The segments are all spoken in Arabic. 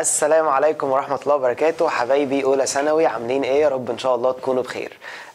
السلام عليكم ورحمة الله وبركاته. حبايبي أولى ثانوي عاملين إيه؟ يا رب إن شاء الله تكونوا بخير.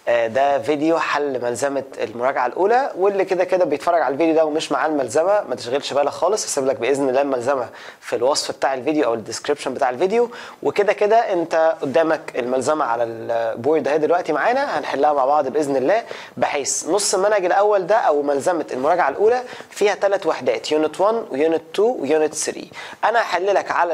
ده فيديو حل ملزمة المراجعة الأولى واللي كده كده بيتفرج على الفيديو ده ومش معاه الملزمة ما تشغلش بالك خالص هسيب لك بإذن الله الملزمة في الوصف بتاع الفيديو أو ال description بتاع الفيديو. وكده كده أنت قدامك الملزمة على ال board أهي دلوقتي معانا هنحلها مع بعض بإذن الله بحيث نص المنهج الأول ده أو ملزمة المراجعة الأولى فيها ثلاث وحدات unit 1 و unit 2 و unit 3 أنا هحل لك على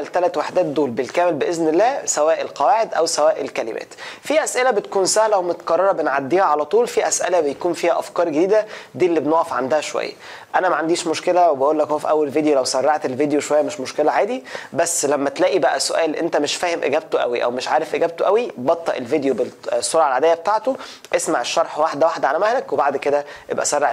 الثلاث وحدات دول بالكامل بإذن الله سواء القواعد أو سواء الكلمات. في أسئلة بتكون سهلة ومتكررة بنعديها على طول. في أسئلة بيكون فيها أفكار جديدة دي اللي بنقف عندها شوية. أنا ما عنديش مشكلة وبقول لك أهو في أول فيديو لو سرعت الفيديو شوية مش مشكلة عادي. بس لما تلاقي بقى سؤال أنت مش فاهم إجابته قوي أو مش عارف إجابته قوي بطئ الفيديو بالسرعة العادية بتاعته. اسمع الشرح واحدة واحدة على مهلك وبعد كده ابقى سرع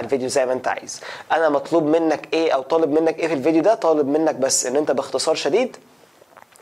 الفيديو زي ما أنت عايز. أنا مطلوب منك إيه أو طالب منك إيه في الفيديو ده؟ طالب منك بس إن أنت باختصار شديد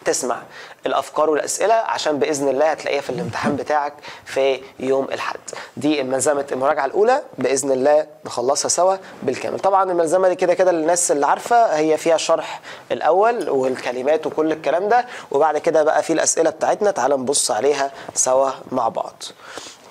تسمع الأفكار والأسئلة عشان بإذن الله هتلاقيها في الامتحان بتاعك في يوم الأحد. دي ملزمه المراجعة الأولى بإذن الله نخلصها سوا بالكامل. طبعا الملزمة دي كده كده للناس اللي عارفة هي فيها شرح الأول والكلمات وكل الكلام ده وبعد كده بقى في الأسئلة بتاعتنا تعال نبص عليها سوا مع بعض.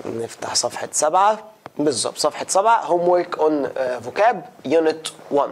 نفتح صفحة سبعة. بالظبط صفحة 7 homework on vocab unit 1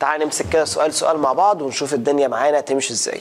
تعال نمسك كده سؤال سؤال مع بعض ونشوف الدنيا معانا تمشي إزاي.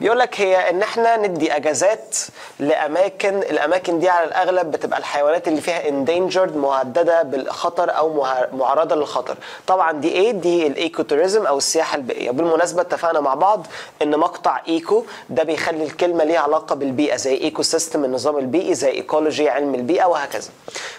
بيقول لك هي إن إحنا ندي أجازات لأماكن الأماكن دي على الأغلب بتبقى الحيوانات اللي فيها endangered مهددة بالخطر أو معرضة للخطر. طبعا دي إيه؟ دي ال ecotourism أو السياحة البيئية. بالمناسبة اتفقنا مع بعض إن مقطع eco ده بيخلي الكلمة ليها علاقة بالبيئة زي ecosystem النظام البيئي زي ecology علم البيئة وهكذا.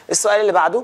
السؤال اللي بعده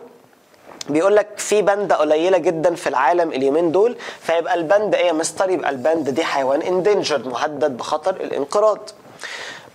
بيقول لك في باندا قليلة جدا في العالم اليومين دول فيبقى الباندا إيه؟ يا مستر يبقى الباندا دي حيوان endangered مهدد بخطر الانقراض.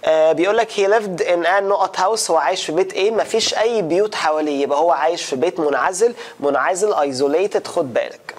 آه بيقول لك he lived in an نقط house هو عايش في بيت إيه؟ مفيش أي بيوت حواليه يبقى هو عايش في بيت منعزل منعزل isolated خد بالك.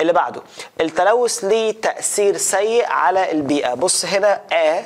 اللي بعده التلوث ليه تأثير سيء على البيئة؟ بص هنا a،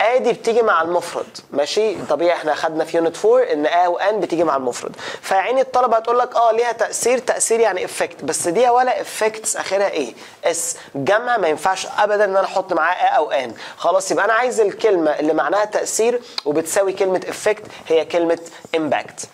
a دي بتيجي مع المفرد ماشي؟ طبيعي إحنا خدنا في unit 4 إن a و an بتيجي مع المفرد. فعين الطلبة هتقول لك آه ليها تأثير تأثير يعني effect بس دي ولا effects آخرها إيه؟ s جمع ما ينفعش ابدا إن أنا أحط معاه a أو an خلاص يبقى أنا عايز الكلمة اللي معناها تأثير وبتساوي كلمة effect هي كلمة impact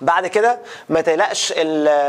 بعد كده ما تقلقش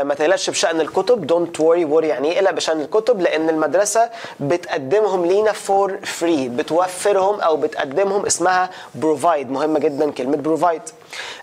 ما تقلقش بشأن الكتب. don't worry worry يعني إيه اقلق بشأن الكتب؟ لأن المدرسة بتقدمهم لينا for free بتوفرهم أو بتقدمهم اسمها provide مهمه جدا كلمة provide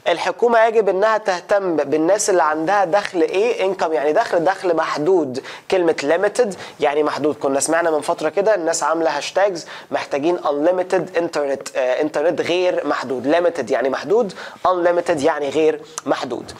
الحكومة يجب إنها تهتم بالناس اللي عندها دخل إيه؟ income يعني دخل دخل محدود كلمة limited يعني محدود. كنا سمعنا من فترة كده الناس عاملة hashtags محتاجين unlimited internet آه انترنت غير محدود. limited يعني محدود unlimited يعني غير محدود.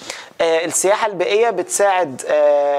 آه السياحة البيئية بتساعد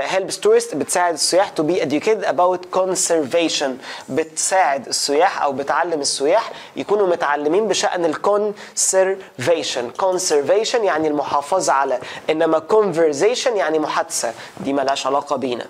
helps uh, tourists بتساعد السياح to be educated about conservation. بتساعد السياح أو بتعلم السياح يكونوا متعلمين بشأن ال conservation conservation يعني المحافظة على إنما conversation يعني محادثة. دي ملهاش علاقة بينا.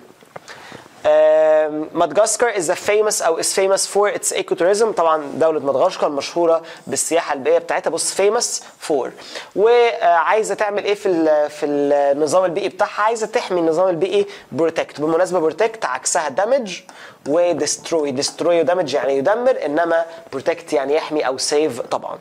مدغشقر is a famous أو is famous for its ecotourism. طبعا دولة مدغشقر مشهورة بالسياحة البيئية بتاعتها. بص famous for. وعايزة تعمل إيه في في النظام البيئي بتاعها؟ عايزة تحمي النظام البيئي protect. بالمناسبة protect عكسها damage و destroy. destroy و damage يعني يدمر إنما protect يعني يحمي أو save طبعا.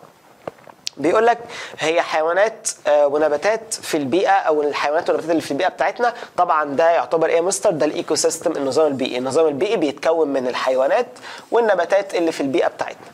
بيقول لك هي حيوانات ونباتات في البيئة أو الحيوانات والنباتات اللي في البيئة بتاعتنا. طبعا ده يعتبر إيه مستر؟ ده ال ecosystem النظام البيئي. النظام البيئي بيتكون من الحيوانات والنباتات اللي في البيئة بتاعتنا.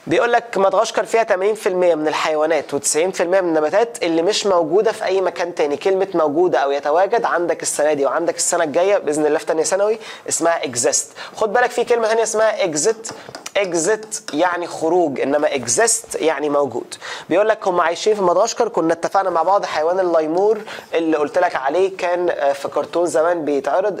بيقول لك مدغشقر فيها 80% من الحيوانات و90% من النباتات اللي مش موجودة في أي مكان تاني. كلمة موجودة أو يتواجد عندك السنة دي وعندك السنة الجاية بإذن الله في ثانية ثانوي اسمها exist خد بالك في كلمة ثانية اسمها exit exit يعني خروج إنما exist يعني موجود. بيقول لك هم عايشين في مدغشقر كنا اتفقنا مع بعض حيوان الليمور اللي قلت لك عليه كان في كرتون زمان بيتعرض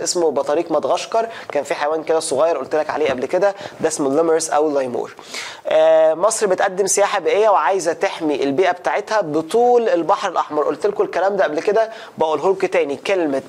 اسمه بطريق مدغشقر. كان في حيوان كده صغير قلت لك عليه قبل كده ده اسمه الليمرس أو الليمور مصر بتقدم سياحة بيئية وعايزة تحمي البيئة بتاعتها بطول البحر الأحمر. قلت لكم الكلام ده قبل كده بقوله لكم تاني كلمة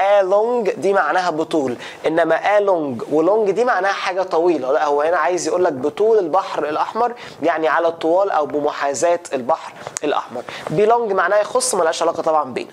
along دي معناها بطول إنما along ولونج دي معناها حاجة طويلة. لا هو هنا عايز يقول لك بطول البحر الأحمر يعني على الطوال أو بمحاذاة البحر الأحمر. belong معناها يخص ملهاش علاقة طبعا بينا.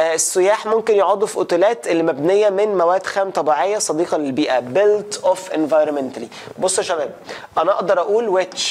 آه، السياح ممكن يقعدوا في أوتيلات اللي مبنيه من مواد خام طبيعية صديقة للبيئة built of environmentally. بصوا يا شباب أنا أقدر أقول which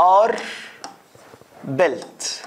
are built.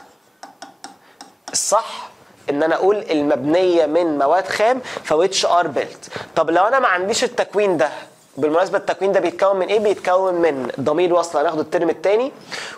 الصح ان أنا أقول المبنية من مواد خام ف which are built طب لو أنا ما عنديش التكوين ده بالمناسبة التكوين ده بيتكون من إيه؟ بيتكون من ضمير وصل هناخده الترم الثاني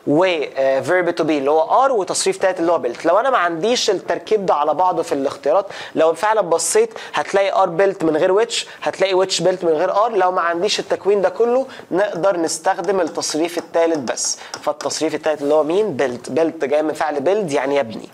و verb to be اللي هو are وتصريف تالت اللي هو built لو أنا ما عنديش التركيب ده على بعضه في الاختيارات لو فعلا بصيت هتلاقي are built من غير which هتلاقي which built من غير are لو ما عنديش التكوين ده كله نقدر نستخدم التصريف الثالث بس. فالتصريف الثالث اللي هو مين؟ built built جاي من فعل build يعني يبني.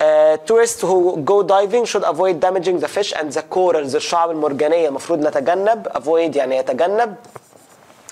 Uh, tourists who go diving should avoid damaging the fish and the الشعب المرجانية المفروض نتجنب avoid يعني يتجنب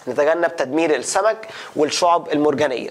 نتجنب تدمير السمك والشعب المرجانية.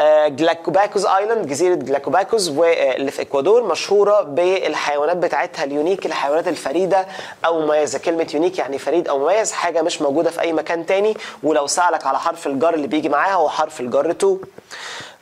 آه، جلاكوباكوز Island جزيرة جلاكوباكوز واللي في إكوادور مشهورة بالحيوانات بتاعتها ال unique الحيوانات الفريدة أو مميزة كلمة unique يعني فريد أو مميز حاجة مش موجودة في أي مكان تاني ولو سألك على حرف الجر اللي بيجي معاها هو حرف الجر to.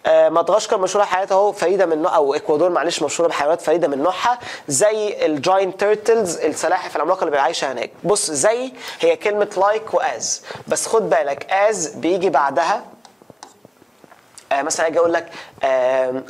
آه، مدغشقر مشهوره حياتها اهو فريدة من أو إكوادور معلش مشهوره بحيوانات فريدة من نوعها زي ال giant turtles السلاحف العملاقة اللي عايشه هناك. بص زي هي كلمة like و as بس خد بالك as بيجي بعدها آه مثلا أجي أقول لك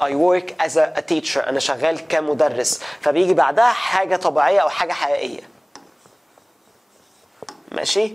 I work as a teacher أنا شغال كمدرس. فبيجي بعدها حاجة طبيعية أو حاجة حقيقية. ماشي؟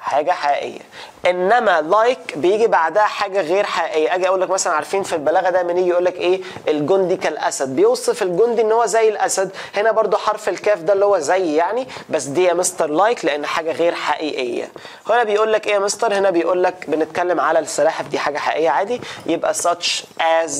حاجة حقيقية. إنما like بيجي بعدها حاجة غير حقيقية. أجي أقول لك مثلا عارفين في البلاغة دايما يجي يقول لك إيه؟ الجندي كالأسد. بيوصف الجندي إن هو زي الأسد. هنا برضو حرف الكاف ده اللي هو زي يعني بس دي يا مستر like لأن حاجة غير حقيقية. هنا بيقول لك إيه يا مستر؟ هنا بيقول لك بنتكلم على السلاحف دي حاجة حقيقية عادي. يبقى such as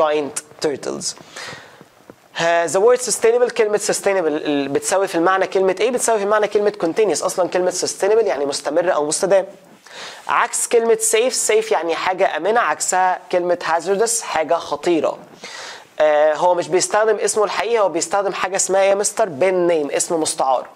giant turtles. The word كلمة sustainable ال- بتساوي في المعنى كلمة إيه؟ بتساوي في المعنى كلمة continuous أصلا كلمة sustainable يعني مستمر أو مستدام. عكس كلمة safe safe يعني حاجة آمنة عكسها كلمة hazardous حاجة خطيرة. آه هو مش بيستخدم اسمه الحقيقي هو بيستخدم حاجة اسمها يا مستر؟ pen name اسم مستعار.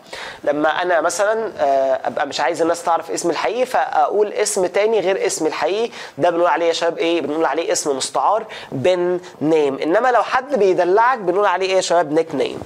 لما أنا مثلا آه أبقى مش عايز الناس تعرف اسمي الحقيقي فأقول اسم تاني غير اسمي الحقيقي. ده بنقول عليه يا شباب إيه؟ بنقول عليه اسم مستعار pen name. إنما لو حد بيدلعك بنقول عليه إيه يا شباب؟ nickname.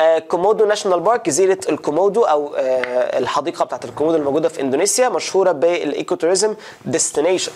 آه، كومودو National Park جزيره الكومودو أو آه، الحديقة بتاعت الكومودو الموجودة في إندونيسيا مشهورة بال ecotourism destination.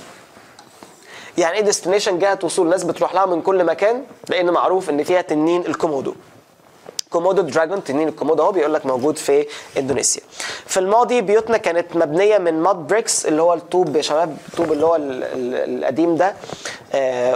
يعني إيه destination جهة وصول؟ ناس بتروح لها من كل مكان لأن معروف إن فيها تنين الكومودو. كومودو dragon تنين الكومودو اهو بيقول لك موجود في إندونيسيا. في الماضي بيوتنا كانت مبنية من mud bricks اللي هو الطوب يا شباب الطوب اللي هو ال- ال- القديم ده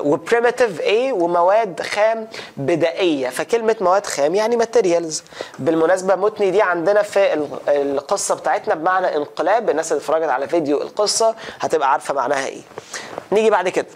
و primitive إيه ومواد خام بدائية فكلمة مواد خام يعني materials بالمناسبة mutiny دي عندنا في ال- القصة بتاعتنا بمعنى انقلاب الناس اللي اتفرجت على فيديو القصة هتبقى عارفة معناها إيه. نيجي بعد كده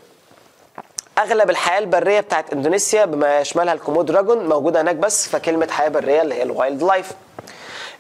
أغلب الحياة البرية بتاعت إندونيسيا بما يشملها الكومودو dragon موجودة هناك بس فكلمة حياة برية اللي هي ال wildlife.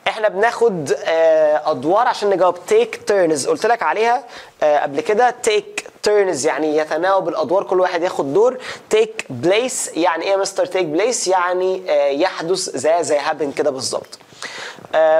إحنا بناخد آه، أدوار عشان نجاوب take turns قلت لك عليها آه، قبل كده take turns يعني يتناوب الأدوار كل واحد ياخد دور. take place يعني إيه مستر؟ take place يعني آه، يحدث زي زي happen كده بالظبط.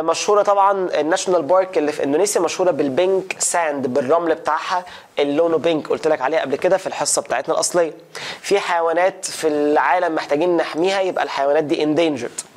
مشهورة طبعا ال National Park اللي في إندونيسيا مشهورة بال pink sand بالرمل بتاعها اللي لونه pink قلت لك عليها قبل كده في الحصة بتاعتنا الأصلية. في حيوانات في العالم محتاجين نحميها يبقى الحيوانات دي endangered.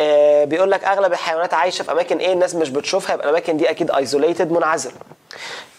آه، بيقول لك أغلب الحيوانات عايشة في أماكن إيه الناس مش بتشوفها يبقى الأماكن دي أكيد isolated منعزلة.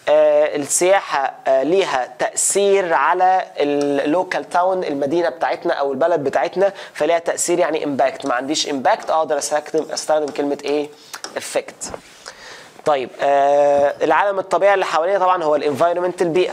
آه، السياحة آه، ليها تأثير على ال local town المدينة بتاعتنا أو البلد بتاعتنا فليها تأثير يعني impact ما عنديش impact أقدر استخدم كلمة إيه؟ effect طيب آه العالم الطبيعي اللي حوالينا طبعا هو ال environment البيئه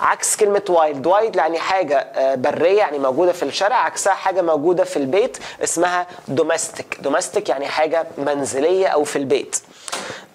عكس كلمة wild wild يعني حاجة آه برية يعني موجودة في الشارع عكسها حاجة موجودة في البيت اسمها domestic domestic يعني حاجة منزلية أو في البيت.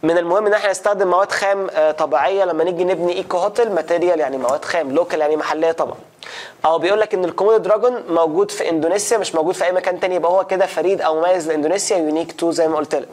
من المهم إن إحنا نستخدم مواد خام آه طبيعية لما نيجي نبني eco hotel material يعني مواد خام local يعني محلية طبعا. أو بيقول لك إن الكومودو dragon موجود في إندونيسيا مش موجود في أي مكان تاني يبقى هو كده فريد أو مميز لإندونيسيا unique to زي ما قلت لك.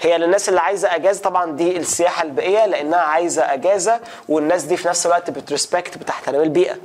هي للناس اللي عايزة اجازه طبعا دي السياحة البيئية لأنها عايزة اجازه والناس دي في نفس الوقت بت respect بتحترم البيئة.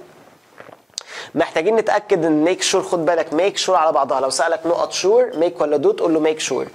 محتاجين نتأكد إن make sure خد بالك make sure على بعضها. لو سألك نقط sure make ولا دوت قول له make sure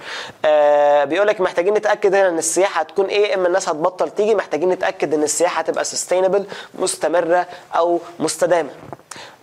آه بيقول لك محتاجين نتأكد هنا إن السياحة هتكون إيه إما الناس هتبطل تيجي محتاجين نتأكد إن السياحة هتبقى sustainable مستمرة أو مستدامة.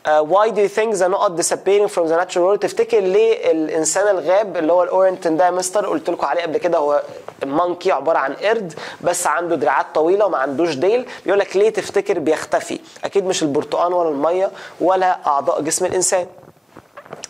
Why do you think the نقط disappearing from the natural world? تفتكر ليه الإنسان الغاب اللي هو الاورنتن ده مستر قلت لكم عليه قبل كده هو monkey عبارة عن قرد بس عنده دراعات طويلة وما عندوش ديل. بيقول لك ليه تفتكر بيختفي؟ أكيد مش البرتقال ولا المية ولا أعضاء جسم الإنسان.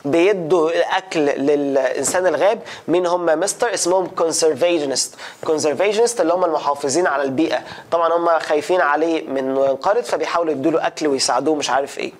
بيدوا الأكل للإنسان الغاب مين هم مستر؟ اسمهم conservationist conservationist اللي هم المحافظين على البيئة. طبعا هم خايفين عليه من انه ينقرض فبيحاولوا يدوا له أكل ويساعدوه مش عارف إيه.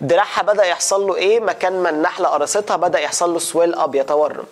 دراعها بدأ يحصل له إيه؟ مكان ما النحله قرصتها بدأ يحصل له swell up يتورم.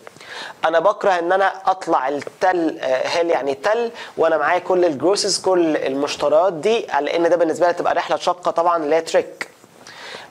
أنا بكره إن أنا أطلع التل hill يعني تل وأنا معايا كل ال groceries كل المشتريات دي لأن ده بالنسبة لي تبقى رحلة شاقة طبعا هي trek.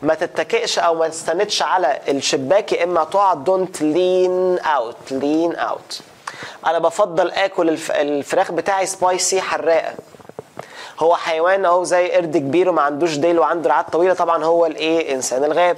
ما تتكئش أو ما تستندش على الشباك يا إما تقع don't lean out lean out أنا بفضل آكل الف... الفراخ بتاعي spicy حراقة. هو حيوان أهو زي قرد كبير وما عندوش ديل وعنده دراعات طويلة طبعا هو الايه انسان الغاب.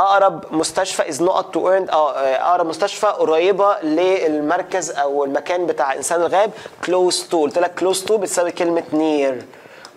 أقرب مستشفى is نقط to ايرن أقرب مستشفى قريبة للمركز أو المكان بتاع إنسان الغاب close to قلت لك close to بتساوي كلمة near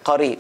قريب.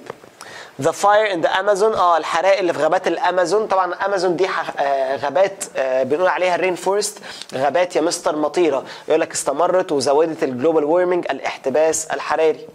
the fire in the Amazon آه الحرائق اللي في غابات الأمازون. طبعا الامازون دي آه غابات آه بنقول عليها ال rainforest غابات يا مستر مطيرة. يقول لك استمرت وزودت ال global warming الاحتباس الحراري.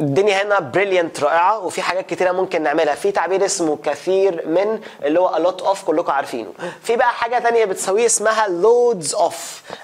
الدنيا هنا brilliant رائعة وفي حاجات كتيرة ممكن نعملها. في تعبير اسمه كثير من اللي هو lot of كلكم عارفينه. في بقى حاجة تانية بتساويه اسمها loads of.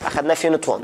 أخدناها في unit 1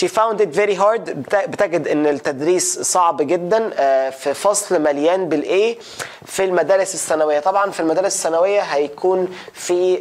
she found it very hard. بتجد إن التدريس صعب جدا في فصل مليان بالايه في المدارس الثانوية. طبعا في المدارس الثانوية هيكون في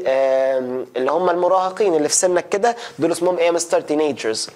اللي هم المراهقين اللي في سنك كده دول اسمهم إيه مستر teenagers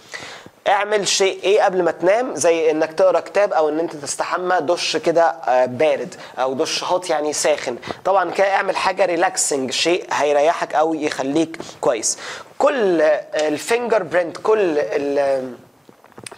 اعمل شيء إيه قبل ما تنام؟ زي انك تقرا كتاب أو ان انت تستحمى دش كده بارد أو دش hot يعني ساخن. طبعا كده اعمل حاجة relaxing شيء هيريحك أو يخليك كويس. كل ال fingerprint كل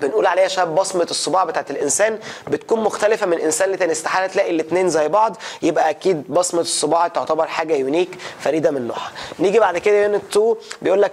بنقول عليها شباب بصمة الصباع بتاعت الإنسان بتكون مختلفة من إنسان لتاني. استحالة تلاقي الاثنين زي بعض يبقى أكيد بصمة الصباع تعتبر حاجة unique فريدة من نوعها. نيجي بعد كده unit 2 بيقول لك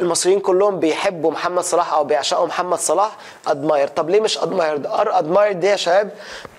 المصريين كلهم بيحبوا محمد صلاح أو بيعشقوا محمد صلاح admire طب ليه مش admire are admire دي يا شباب.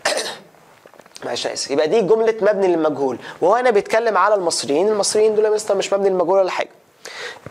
معلش اسف يبقى دي جملة مبني للمجهول. وهو هنا بيتكلم على المصريين. المصريين دول يا مستر مش مبني للمجهول ولا حاجة. آه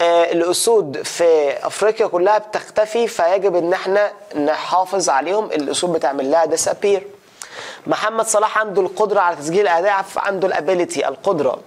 الأسود في أفريقيا كلها بتختفي فيجب إن إحنا نحافظ عليهم. الأسود بتعمل لها disappear محمد صلاح عنده القدرة على تسجيل الأهداف عنده ال ability القدرة.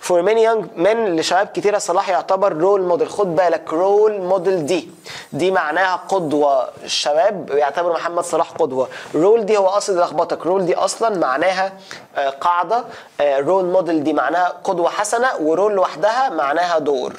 for many young men لشباب كتيرة صلاح يعتبر role model خد بالك role model دي دي معناها قدوة. الشباب بيعتبروا محمد صلاح قدوة. rule دي هو قصد لخبطك. rule دي أصلا معناها آه قاعدة. آه role model دي معناها قدوة حسنة و role لوحدها معناها دور.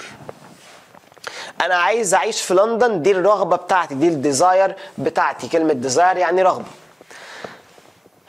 أنا عايز اعيش في لندن دي الرغبة بتاعتي دي ال desire بتاعتي كلمة desire يعني رغبة.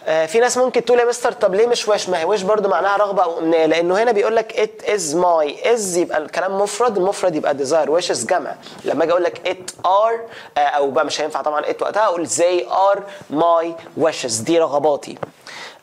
آه في ناس ممكن تقول يا مستر طب ليه مش wish؟ ما هي wish برضو معناها رغبة أو امنيه لأنه هنا بيقول لك it is my is يبقى الكلام مفرد المفرد يبقى desire wishes جمع. لما أجي أقول لك it are آه أو بقى مش هينفع طبعا it وقتها أقول they are my wishes دي رغباتي.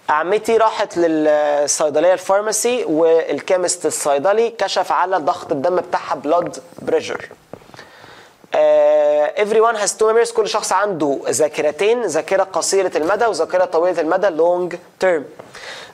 عمتي راحت للصيدلية ال pharmacy وال chemist الصيدلي كشف على ضغط الدم بتاعها blood pressure uh, everyone has two memories كل شخص عنده ذاكرتين ذاكرة قصيرة المدى وذاكرة طويلة المدى long term.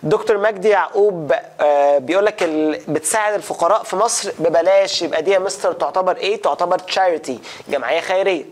دكتور مجدي يعقوب uh, بيقول لك. بتساعد الفقراء في مصر ببلاش. يبقى دي يا مستر تعتبر إيه؟ تعتبر charity جمعية خيرية.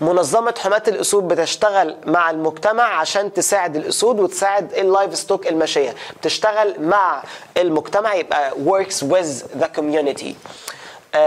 منظمة حماة الأسود بتشتغل مع المجتمع عشان تساعد الأسود وتساعد ال livestock الماشية بتشتغل مع المجتمع يبقى works with the community.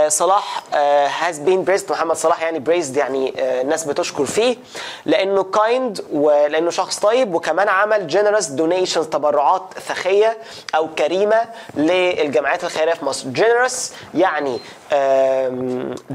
صلاح آه has been praised. محمد صلاح يعني praised يعني آه الناس بتشكر فيه لأنه kind ولأنه شخص طيب وكمان عمل generous donations تبرعات سخيه أو كريمة للجمعيات الخيرية في مصر. generous يعني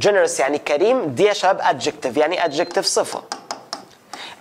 generous يعني كريم دي يا شباب adjective يعني adjective صفة.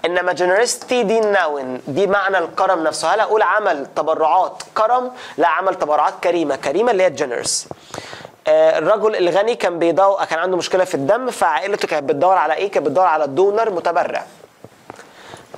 إنما generosity دي noun دي معنى الكرم نفسه. هل أقول عمل تبرعات كرم؟ لا عمل تبرعات كريمة. كريمة اللي هي generous. الرجل الغني كان بيدور كان عنده مشكلة في الدم فعائلته كانت بتدور على إيه؟ كانت بتدور على donor متبرع.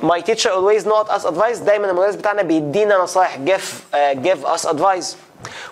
My teacher always نقط us advice دايما المدرس بتاعنا بيدينا نصايح uh, give us advice.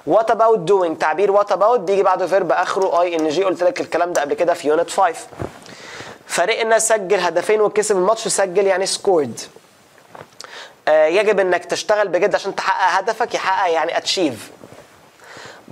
What about doing تعبير what about بيجي بعده verb أخره ing قلت لك الكلام ده قبل كده في unit 5. فريقنا سجل هدفين وكسب الماتش سجل يعني scored. آه، يجب إنك تشتغل بجد عشان تحقق هدفك يحقق يعني اتشيف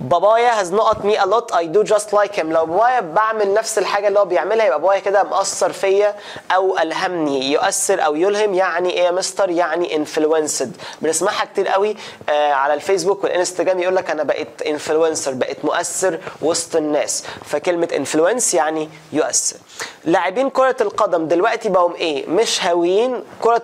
بابايا has not me a lot. I do just like him. لو بابايا بعمل نفس الحاجة اللي هو بيعملها يبقى بابايا كده مأثر فيا أو ألهمني يؤثر أو يلهم يعني إيه يا مستر؟ يعني influenced. بنسمعها كتير قوي آه على الفيسبوك والإنستجرام يقول لك أنا بقيت influencer بقيت مؤثر وسط الناس. فكلمة influence يعني يؤثر. لاعبين كرة القدم دلوقتي بقوا إيه؟ مش هاويين. كرة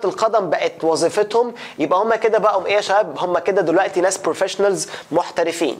القدم بقت وظيفتهم. يبقى هم كده بقوا إيه يا شباب؟ هم كده دلوقتي ناس بروفيشنالز محترفين.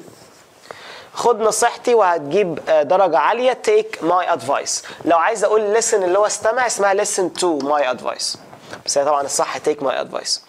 خد نصيحتي وهتجيب آه، درجة عالية. Take my advice. لو عايز أقول listen اللي هو استمع اسمها listen to my advice. بس هي طبعا الصح my advice.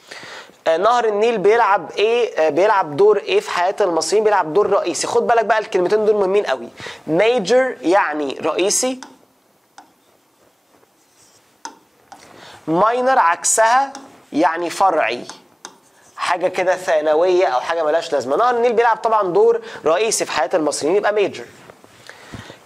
آه، نهر النيل بيلعب إيه؟ آه، بيلعب دور إيه في حياة المصريين؟ بيلعب دور رئيسي. خد بالك بقى الكلمتين دول مهمين قوي. major يعني رئيسي. minor عكسها يعني فرعي. حاجة كده ثانوية أو حاجة ملهاش لازمة نهر النيل بيلعب طبعا دور رئيسي في حياة المصريين يبقى major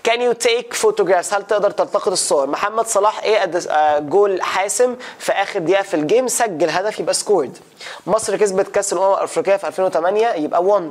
Can you take photographs؟ هل تقدر تلتقط الصور؟ محمد صلاح إيه جول حاسم في آخر دقيقة في ال game سجل هدف يبقى scored. مصر كسبت كأس الأمم الأفريقية في 2008 يبقى 1.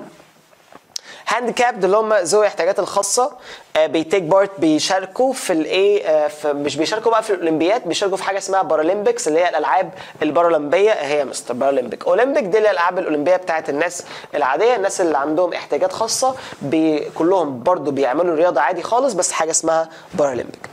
handicapped اللي هم ذوي الاحتياجات الخاصة بي take part بيشاركوا في الايه آه، مش بيشاركوا بقى في الأولمبياد بيشاركوا في حاجة اسمها Paralympics اللي هي الألعاب البارالمبية هي مستر بارالمبيك اولمبيك دي الألعاب الأولمبية بتاعت الناس العادية الناس اللي عندهم احتياجات خاصة كلهم برضو بيعملوا رياضة عادي خالص بس حاجة اسمها بارالمبيك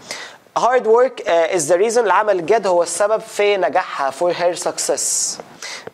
work uh, is the reason العمل الجاد هو السبب في نجاحها for her success.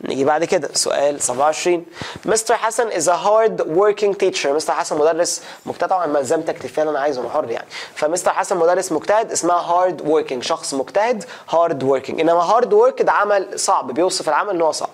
نيجي بعد كده سؤال 27 مستر حسن is a hard working teacher. مستر حسن مدرس مجتهد طبعا ملزم تكليفيا أنا عايزه أنا حر يعني. فمستر حسن مدرس مجتهد اسمها hard working. شخص مجتهد hard working. إنما hard work ده عمل صعب بيوصف العمل إن هو صعب.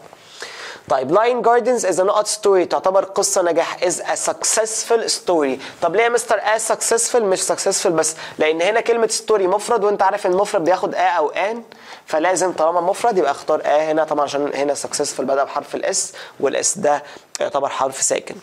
طيب Lion Guardians is نقط story تعتبر قصة نجاح is a successful story طب ليه يا مستر a successful مش successful بس لأن هنا كلمة story مفرد وأنت عارف إن المفرد بياخد a أو an فلازم طالما مفرد يبقى اختار a هنا طبعا عشان هنا successful بدأ بحرف ال s وال s ده يعتبر حرف ساكن.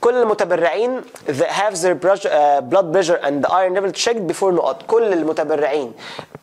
كل المتبرعين that have their uh, blood pressure and iron level checked before نقط. كل المتبرعين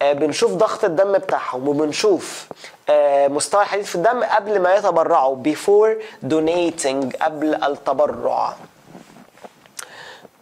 آه، بنشوف ضغط الدم بتاعهم وبنشوف آه، مستوى الحديد في الدم قبل ما يتبرعوا before donating قبل التبرع.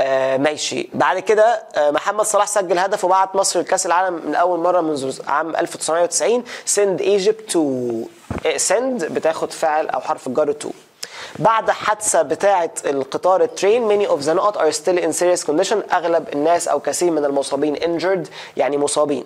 آه ماشي. بعد كده آه محمد صلاح سجل هدف وبعت مصر لكأس العالم من أول مرة منذ عام 1990 send Egypt to آه، send بتاخد فعل أو حرف الجر to بعد حادثة بتاعه القطار الترين many of the نقط are still in serious condition. أغلب الناس أو كثير من المصابين injured يعني مصابين.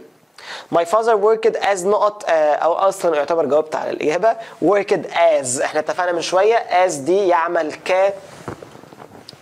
My father worked as نقط آه، أو أصلا يعتبر جاوبت على الإجابة worked as إحنا اتفقنا من شوية as دي يعمل ك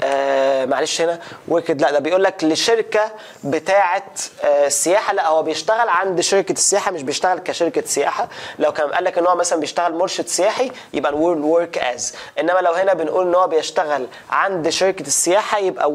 آه معلش هنا وركد لا ده بيقول لك لشركة بتاعه آه سياحة. لا هو بيشتغل عند شركة السياحة مش بيشتغل كشركة سياحة. لو كان قال لك إن هو مثلا بيشتغل مرشد سياحي يبقى نقول work as إنما لو هنا بنقول إن هو بيشتغل عند شركة السياحة يبقى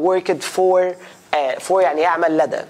for آه for يعني يعمل لدى.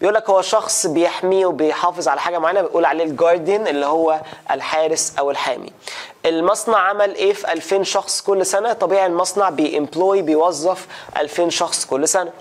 بيقول لك هو شخص بيحميه وبيحافظ على حاجة معينة بيقول عليه ال guardian اللي هو الحارس أو الحامي. المصنع عمل إيه في 2000 شخص كل سنة؟ طبيعي المصنع بي employ بيوظف 2000 شخص كل سنة.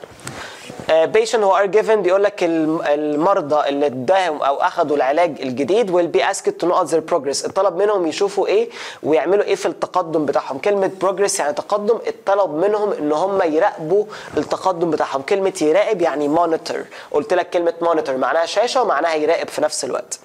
patients who are given بيقول لك الم- المرضى اللي اداهم أو أخذوا العلاج الجديد will be asked to know their progress. الطلب منهم يشوفوا إيه ويعملوا إيه في التقدم بتاعهم. كلمة progress يعني تقدم الطلب منهم إن هم يراقبوا التقدم بتاعهم. كلمة يراقب يعني monitor. قلت لك كلمة monitor معناها شاشة ومعناها يراقب في نفس الوقت.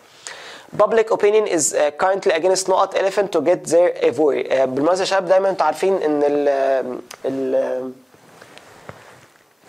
Public opinion is uh, currently against نقط elephant to get their ivory. Uh, بالمناسبة يا شباب دايما أنتوا عارفين إن ال ال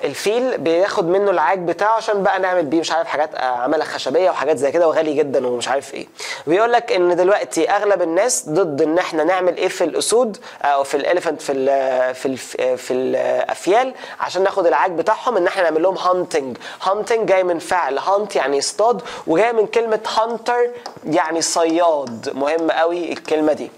الفيل بياخد منه العاج بتاعه عشان بقى نعمل بيه مش عارف حاجات اعمالها خشبية وحاجات زي كده وغالي جدا ومش عارف إيه. بيقول لك إن دلوقتي أغلب الناس ضد إن إحنا نعمل إيه في الأسود أو في ال elephant في ال في ال في الافيال عشان ناخد العاج بتاعهم إن إحنا نعمل لهم hunting hunting جاي من فعل hunt يعني يصطاد وجاي من كلمة hunter يعني صياد. مهم قوي الكلمة دي.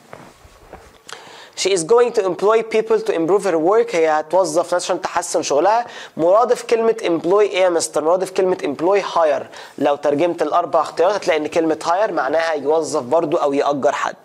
She is going to employ people to improve her work. هي هتوظف ناس عشان تحسن شغلها. مرادف كلمة employ إيه يا مستر؟ مرادف كلمة employ hire. لو ترجمت الأربع اختيارات هتلاقي إن كلمة hire معناها يوظف برضو أو يأجر حد.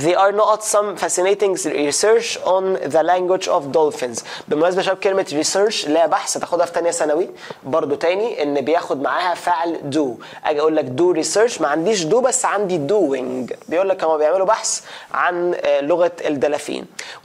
They are not some fascinating research on the language of dolphins. بالمناسبة شباب كلمة research اللي هي بحث هتاخدها في تانية ثانوي. برضو تاني إن بياخد معاها فعل do. أجي أقول لك do research. ما عنديش do بس عندي doing. بيقول لك هما بيعملوا بحث عن آه، لغة الدلافين.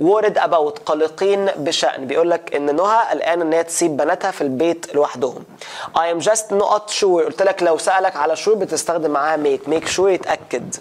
Worried about قلقين بشأن. بيقول لك إن نهى قلقانة إن هي تسيب بناتها في البيت لوحدهم. I am just not sure. قلت لك لو سألك على sure بتستخدم معاها make make sure يتأكد.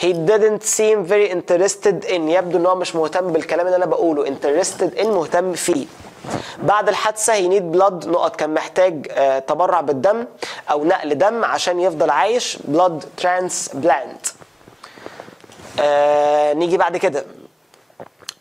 He didn't seem very interested in. يبدو إن هو مش مهتم بالكلام اللي أنا بقوله. Interested in مهتم فيه. بعد الحادثة he need blood نقط. كان محتاج آه، تبرع بالدم أو نقل دم عشان يفضل عايش. blood transplant آه نيجي بعد كده.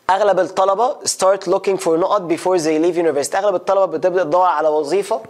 أغلب الطلبة start looking for نقط before they leave university. أغلب الطلبة بتبدأ تدور على وظيفة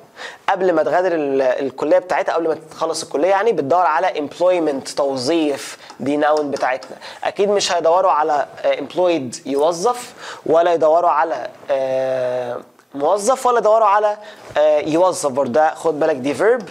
قبل ما تغادر ال- الكلية بتاعتها قبل ما تخلص الكلية يعني بتدور على employment توظيف دي noun بتاعتنا. أكيد مش هيدوروا على آه، employed يوظف ولا يدوروا على آه، موظف ولا يدوروا على آه، يوظف برضه. ده خد بالك دي verb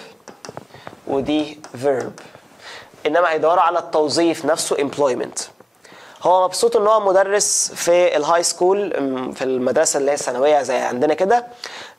ودي verb. إنما هيدوروا على التوظيف نفسه employment. هو مبسوط إن هو مدرس في ال high school في المدرسة اللي هي الثانوية زي عندنا كده.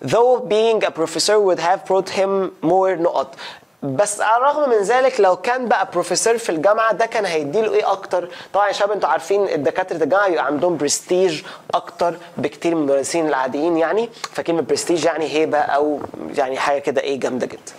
Though being a professor would have brought him more نقط. بس على الرغم من ذلك لو كان بقى بروفيسور في الجامعة ده كان هيديله إيه أكتر؟ طبعا يا شباب أنتوا عارفين الدكاترة الجامعة بيبقى عندهم برستيج أكتر بكتير من المدرسين العاديين يعني. فكلمة برستيج يعني هيبة أو يعني حاجة كده إيه جامدة جدا.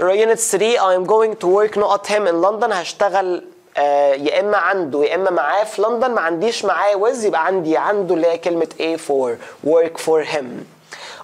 unit 3 I am going to work نقط him in London. هشتغل يا إما عنده يا إما معاه في لندن ما عنديش معاه ويز يبقى عندي عنده اللي هي كلمة A for work for him.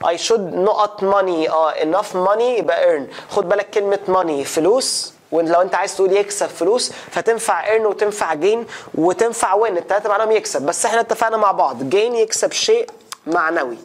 I should نقط money آه enough money يبقى earn. خد بالك كلمة money فلوس. ولو أنت عايز تقول يكسب فلوس فتنفع earn وتنفع gain وتنفع win. التلاتة معناهم يكسب. بس إحنا اتفقنا مع بعض. gain يكسب شيء معنوي.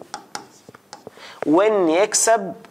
وين يكسب آه،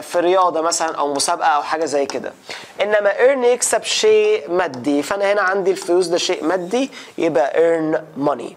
في رياضة مثلا أو مسابقة أو حاجة زي كده. إنما earn يكسب شيء مادي فأنا هنا عندي الفلوس ده شيء مادي يبقى earn money.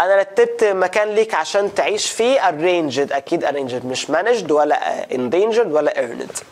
أنا رتبت مكان ليك عشان تعيش فيه arranged أكيد arranged مش managed ولا endangered ولا earned.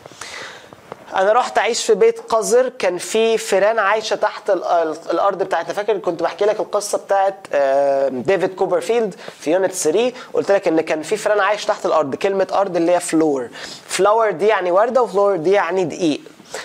أنا رحت اعيش في بيت قذر كان في فيران عايشة تحت ال- ال- الأرض بتاعتنا. فاكر؟ كنت بحكي لك القصة بتاعت ديفيد كوبرفيلد في unit 3 قلت لك إن كان في فيران عايش تحت الأرض كلمة ارض اللي هي floor flower دي يعني وردة و flour دي يعني دقيق.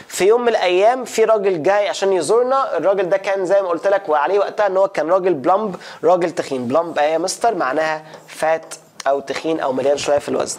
في يوم من الأيام في راجل جاي عشان يزورنا. الراجل ده كان زي ما قلت لك وعليه وقتها إن هو كان راجل plump راجل تخين. plump إيه يا مستر؟ معناها fat أو تخين أو مليان شوية في الوزن.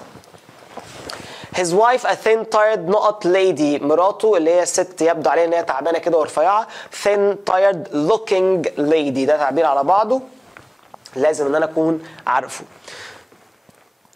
His wife a thin tired نقط lady مراته اللي هي ست يبدو عليها إن هي تعبانة كده ورفيعة thin tired looking lady. ده تعبير على بعضه. لازم إن أنا أكون عارفه.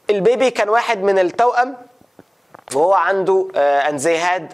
ال baby كان واحد من التوأم وهو عنده and they had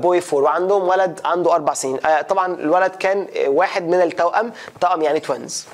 boy four وعندهم ولد عنده أربع سنين. آه، طبعا الولد كان آه، واحد من التوأم توأم يعني twins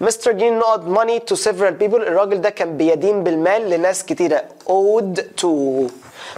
Mr Dean نقط money to several people الراجل ده كان بيدين بالمال لناس كتيرة. owed to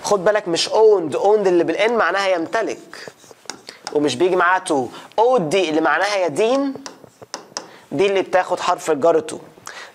خد بالك مش owned owned اللي بال N معناها يمتلك. ومش بيجي معاها to owed دي اللي معناها يدين. دي اللي بتاخد حرف الجر تو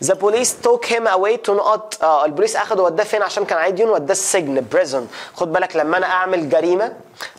The police took him away to نقط. آه البوليس اخده وداه فين؟ عشان كان عايز يون وداه السجن prison خد بالك لما أنا أعمل جريمة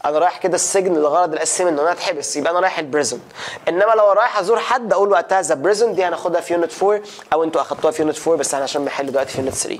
أنا رايح كده السجن للغرض الاساسي ان أنا اتحبس يبقى أنا رايح ال prison. انما لو رايح ازور حد أقول وقتها the prison دي هناخدها في unit 4 أو أنتوا اخدتوها في unit 4 بس إحنا عشان بنحل دلوقتي في unit 3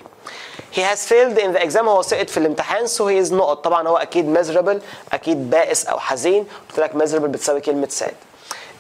He has failed in the exam. هو سقط في الامتحان so he is نقط طبعا هو أكيد miserable أكيد بائس أو حزين. قلت لك miserable بتساوي كلمة sad.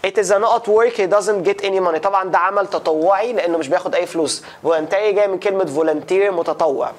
It is a نقط work. He doesn't get any money. طبعا ده عمل تطوعي لأنه مش بياخد أي فلوس. Voluntary جاي من كلمة volunteer متطوع.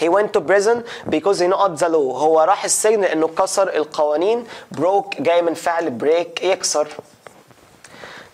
He went to prison because he نقط the law. هو راح السجن لأنه كسر القوانين broke جاي من فعل break يكسر.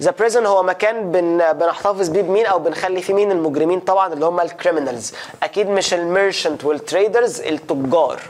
The prison هو مكان بن بنحتفظ بيه بمين؟ أو بنخلي فيه مين؟ المجرمين طبعا اللي هم ال criminals أكيد مش ال merchant وال traders التجار.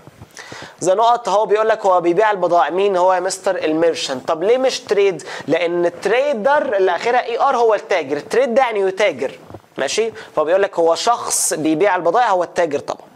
The نقط هو بيقول لك هو بيبيع البضائع مين هو يا مستر؟ ال merchant طب ليه مش trade لأن ال trader اللي اخرها er هو التاجر. ال trade ده يعني يتاجر. ماشي؟ فهو بيقول لك هو شخص بيبيع البضائع هو التاجر طبعا.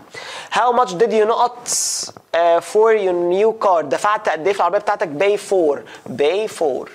How much did you نقط uh, for your new car? دفعت قد إيه في العربية بتاعتك؟ Pay for pay for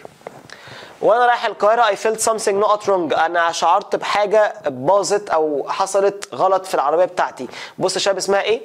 وأنا رايح القاهرة I felt something نقط wrong. أنا شعرت بحاجة باظت أو حصلت غلط في العربية بتاعتي. بص يا شباب اسمها إيه؟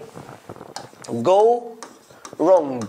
Go wrong.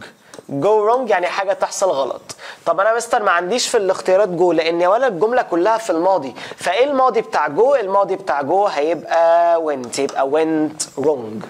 Go wrong يعني حاجة تحصل غلط. طب أنا مستر ما عنديش في الاختيارات جو لأن ولا الجملة كلها في الماضي. فإيه الماضي بتاع جو الماضي بتاع جو هيبقى went يبقى went wrong.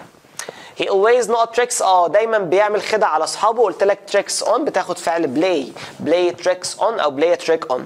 He always not tricks. آه دايما بيعمل خدع على أصحابه. قلت لك tricks on بتاخد فعل play. Play tricks on أو play a trick on.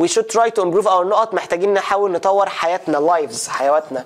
We should try to improve our نقط محتاجين نحاول نطور حياتنا lives حيواتنا.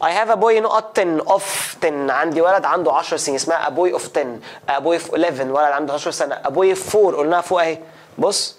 I have a boy نقط 10 of 10 عندي ولد عنده 10 سنين. اسمها a boy of 10 a boy of 11 ولد عنده 11 سنة. A boy of 4 قلناها فوق اهي. بص.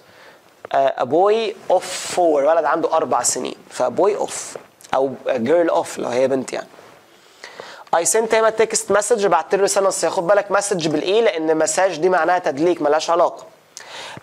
A boy of 4 ولد عنده أربع سنين. ف boy of أو girl of. لو هي بنت يعني. I sent him a text message. بعت له رسالة نصية خد بالك مسج بالإيه؟ لأن مساج دي معناها تدليك. ملهاش علاقة.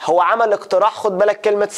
هو عمل اقتراح خد بالك كلمة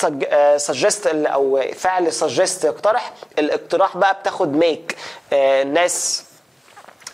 suggest أو فعل suggest يقترح الاقتراح بقى بتاخد make الناس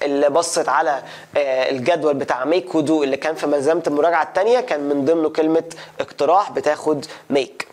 اللي بصت على الجدول بتاع make و do اللي كان في ملزمة المراجعة التانية. كان من ضمنه كلمة اقتراح بتاخد make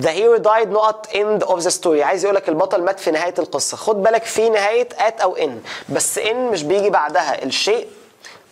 The hero died نقط end of the story. عايز يقول لك البطل مات في نهاية القصة. خد بالك في نهاية at أو in. بس in مش بيجي بعدها. الشيء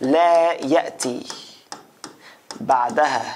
لا يأتي بعدها.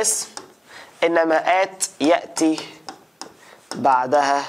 اسم إنما at يأتي بعدها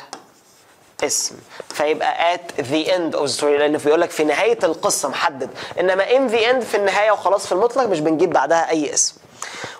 اسم. فيبقى the end of the story لأن بيقول لك في نهاية القصة محدد. إنما in the end في النهاية وخلاص في المطلق مش بنجيب بعدها أي اسم.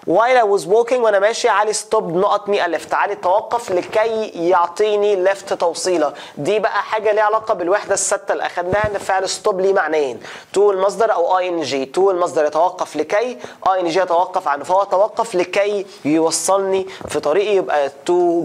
While I was walking وأنا ماشي علي stop نقط me lift علي توقف لكي يعطيني lift توصيلة. دي بقى حاجة ليها علاقة بالوحدة الثابته اللي أخدناها إن فعل stop ليه معنيين. to المصدر أو ing to المصدر يتوقف لكي ing يتوقف عنه. فهو توقف لكي يوصلني في طريقي يبقى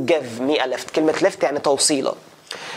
give me a left كلمة left يعني توصيلة.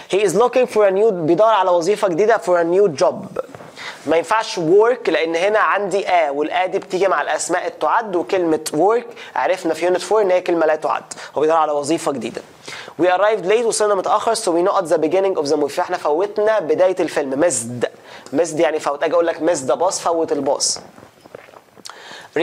He is looking for a new بيدور على وظيفة جديدة for a new job. ما ينفعش work لأن هنا عندي a وال a دي بتيجي مع الأسماء التعد وكلمة work عرفنا في unit 4 إن هي كلمة لا تعد. هو بيدور على وظيفة جديدة. We arrived late وصلنا متأخر so we know at the beginning of the movie. فإحنا فوتنا بداية الفيلم. missed missed يعني فوت. أجي أقول لك the bus فوت الباص.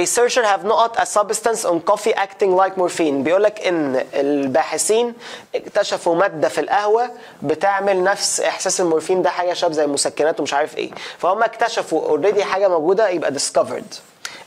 Researchers have نقط a substance on coffee acting like morphine. بيقول لك إن الباحثين اكتشفوا مادة في القهوة بتعمل نفس إحساس المورفين ده حاجة شبه زي المسكنات ومش عارف إيه. فهم اكتشفوا already حاجة موجودة يبقى discovered.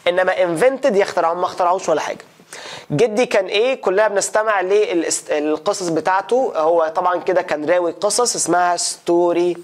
إنما invented يخترعوا ما اخترعوش ولا حاجة. جدي كان إيه؟ كلنا بنستمع للقصص بتاعته. هو طبعا كده كان راوي قصص اسمها story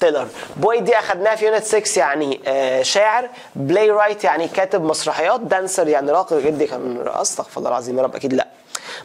teller poet دي اخدناها في unit 6 يعني آه شاعر playwright يعني كاتب مسرحيات dancer يعني راقص جدي كان استغفر الله العظيم يا رب أكيد لا.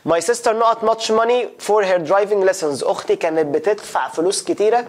My sister نقط much money for her driving lessons. أختي كانت بتدفع فلوس كتيرة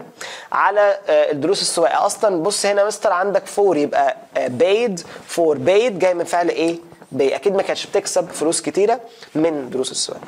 على آه الدروس السواقة. أصلا بص هنا مستر عندك for يبقى paid for paid جاي من فعل إيه؟ pay أكيد ما كانتش بتكسب فلوس كتيرة من دروس السواقة.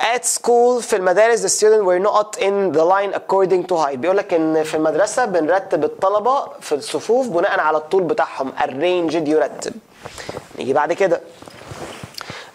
At school في المدارس the students were not in the line according to height. بيقول لك إن في المدرسة بنرتب الطلبة في الصفوف بناء على الطول بتاعهم arranged يرتب. نيجي بعد كده.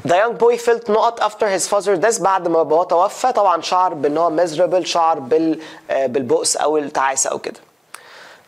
The young boy felt نقط after his father death بعد ما باباه توفى. طبعا شعر بإن هو miserable شعر بال بالبؤس أو التعاسة أو كده.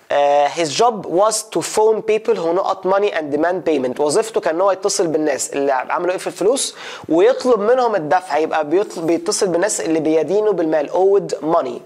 Uh, his job was to phone people who not money and demand payment. وظيفته كان إن هو يتصل بالناس اللي عملوا إيه في الفلوس ويطلب منهم الدفع. يبقى بيطلب بيتصل بالناس اللي بيدينوا بالمال owed money.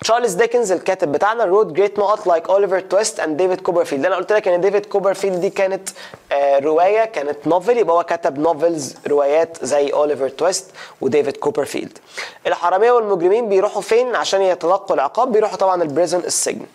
تشارلز ديكنز الكاتب بتاعنا wrote great نقط like اوليفر تويست and ديفيد كوبرفيلد أنا قلت لك إن ديفيد كوبرفيلد دي كانت آه رواية كانت novel يبقى هو كتب novels روايات زي اوليفر تويست وديفيد كوبرفيلد الحرامية والمجرمين بيروحوا فين؟ عشان يتلقوا العقاب بيروحوا طبعا ال prison السجن.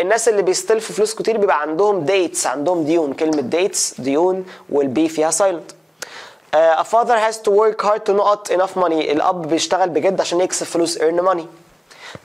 الناس اللي بيستلفوا فلوس كتير بيبقى عندهم debts عندهم ديون. كلمة debts ديون وال b فيها silent uh, a father has to work hard to نقط enough money. الأب بيشتغل بجد عشان يكسب فلوس earn money.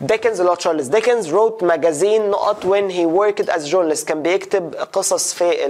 ديكنز اللي هو تشارلز ديكنز wrote magazine نقط when he worked as journalist. كان بيكتب قصص في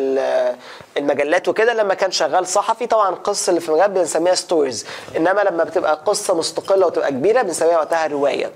المجلات وكده. لما كان شغال صحفي طبعا القصص اللي في المجلات بنسميها stories إنما لما بتبقى قصة مستقلة وتبقى كبيرة بنسميها وقتها رواية.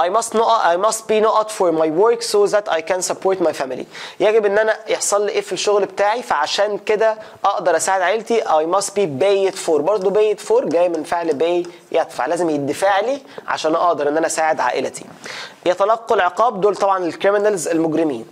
I must نقط I must be نقط for my work so that I can support my family. يجب إن أنا يحصل لي إيه في الشغل بتاعي فعشان كده أقدر أساعد عيلتي I must be paid for برضه paid for جاي من فعل pay يدفع لازم يدفع لي عشان أقدر إن أنا أساعد عائلتي. يتلقوا العقاب دول طبعا ال criminals المجرمين.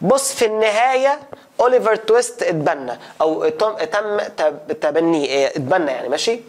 بص في النهاية اوليفر تويست اتبنى أو تم تم تب- تبنيه إيه، اتبنى يعني ماشي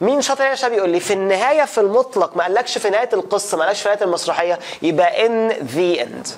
مين شاطر يا شباب يقول لي. في النهاية في المطلق ما قالكش في نهاية القصة ما قالكش في نهاية المسرحية يبقى in the end.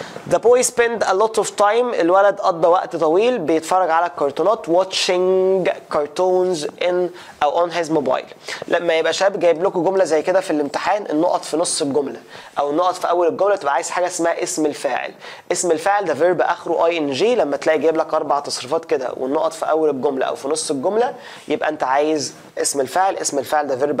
The boy spent a lot of time الولد قضى وقت طويل بيتفرج على الكرتونات watching cartoons in أو on his mobile. لما يبقى شاب جايب لكم جملة زي كده في الامتحان النقط في نص الجملة. أو النقط في أول الجملة تبقى عايز حاجة اسمها اسم الفاعل. اسم الفاعل ده verb آخره ing لما تلاقي جايب لك أربع تصريفات كده والنقط في أول الجملة أو في نص الجملة يبقى أنت عايز اسم الفاعل. اسم الفاعل ده verb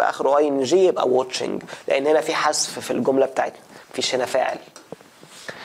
آخره ing يبقى watching. لأن هنا في حذف في الجملة بتاعتنا. مفيش هنا فاعل.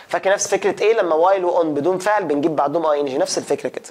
فاكر نفس فكرة إيه لما while و when بدون فعل بنجيب بعدهم ing نفس الفكرة كده.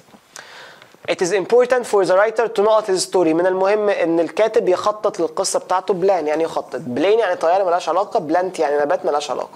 It is important for the writer to know his story. من المهم إن الكاتب يخطط للقصة بتاعته plan يعني يخطط. plane يعني طيارة ملهاش علاقة plant يعني نبات ملهاش علاقة.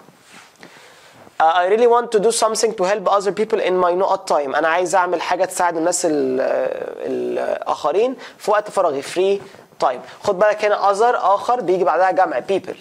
Uh, I really want to do something to help other people in my نقط time. أنا عايز أعمل حاجة تساعد الناس ال- الآخرين في وقت فراغي. Free time. خد بالك هنا other آخر بيجي بعدها جمع. People.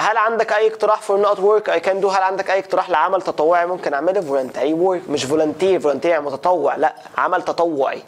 هل عندك أي اقتراح for نقط work? I can do. هل عندك أي اقتراح لعمل تطوعي ممكن أعمله؟ Voluntary work. مش volunteer. يعني متطوع. لا عمل تطوعي.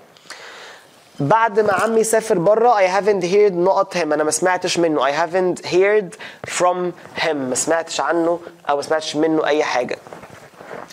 بعد ما عمي سافر بره I haven't heard نقط him. أنا ما سمعتش منه. I haven't heard from him. ما سمعتش عنه أو ما سمعتش منه أي حاجة.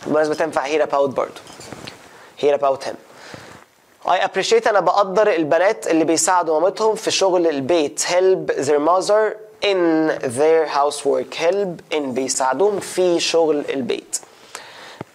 بالمناسبه تنفع hear about برضه hear about him. I appreciate أنا بقدر البنات اللي بيساعدوا مامتهم في شغل البيت. Help their mother in their housework help in بيساعدوهم في شغل البيت.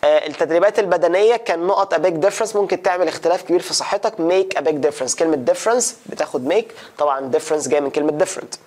آه، التدريبات البدنية كان نقط a big difference. ممكن تعمل اختلاف كبير في صحتك. make a big difference. كلمة difference بتاخد make. طبعا difference جاي من كلمة different.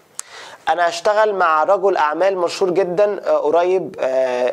أنا هشتغل مع رجل أعمال مشهور جدا آه، قريب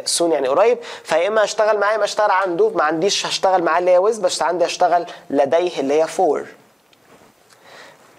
soon يعني قريب. فيا إما اشتغل معاه يا إما اشتغل عنده. ما عنديش هشتغل معاه اللي هي ويز بس عندي هشتغل لديه اللي هي for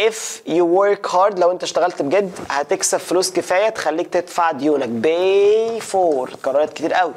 if you work hard لو انت اشتغلت بجد هتكسب فلوس كفاية تخليك تدفع ديونك. Pay for. اتكررت كتير قوي.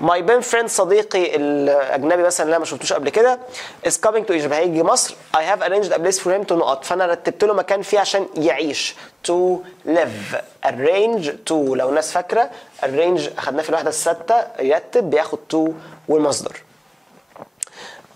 My best friend صديقي الأجنبي مثلا اللي أنا ما شفتوش قبل كده is coming to Egypt. هيجي مصر. I have arranged a place for him to نقط فأنا رتبت له مكان فيه عشان يعيش. To live. Arrange to. لو الناس فاكرة arrange. اخدناه في الوحده السادسة. يرتب بياخد to والمصدر.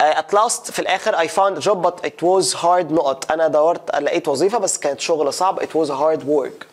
At last في الآخر found a job but it was hard نقط أنا دورت لقيت وظيفة بس كانت شغل صعب. It was hard work.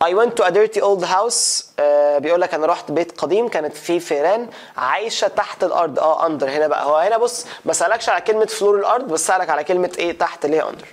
I went to a dirty old house. uh, بيقول لك أنا رحت بيت قديم كانت فيه فيران عايشة تحت الأرض. آه under هنا بقى. هو هنا بص ما سألكش على كلمة floor الأرض بس سألك على كلمة إيه تحت اللي هي under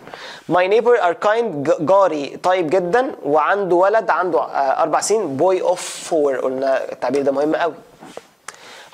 My neighbor are kind جاري طيب جدا وعنده ولد عنده آه، أربع سنين boy of four. قلنا التعبير ده مهم قوي.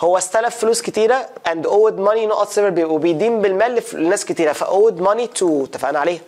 هو استلف فلوس كتيرة and owed money نقط صفر بي- وبيدين بالمال لناس كتيرة. ف owed money to اتفقنا عليها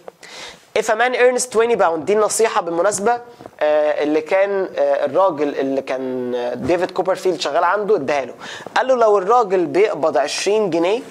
if a man earns 20 pound دي النصيحة بالمناسبة آه، اللي كان آه، الراجل اللي كان آه، ديفيد كوبرفيلد شغال عنده اداها له. قال له لو الراجل بيقبض 20 جنيه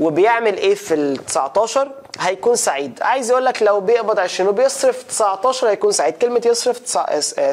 وبيعمل إيه في ال 19 هيكون سعيد. عايز يقول لك لو بيقبض 20 وبيصرف 19 هيكون سعيد. كلمة يصرف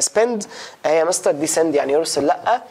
spend يا مستر دي send يعني يرسل لأ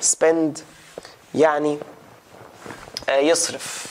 spend يعني آه، يصرف.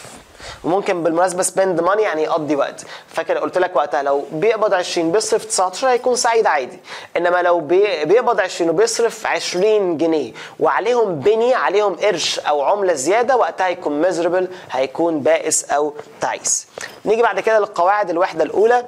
وممكن بالمناسبة spend money يعني يقضي وقت. فاكر قلت لك وقتها لو بيقبض 20 بيصرف 19 هيكون سعيد عادي. إنما لو بي- بيقبض 20 وبيصرف 20 جنيه وعليهم بني عليهم قرش أو عملة زيادة وقتها هيكون miserable هيكون بائس أو تعيس. نيجي بعد كده للقواعد الوحدة الأولى.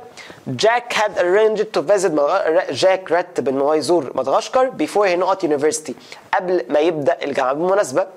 جاك had arranged visit مدغ- جاك رتب ان هو يزور مدغشقر before he نقط university قبل ما يبدأ الجامعة. بالمناسبة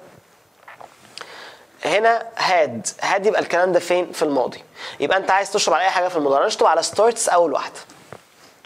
هنا had. had يبقى الكلام ده فين؟ في الماضي. يبقى انت عايز تشطب على اي حاجة في المضارع اشطب على starts اول واحدة.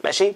ماشي؟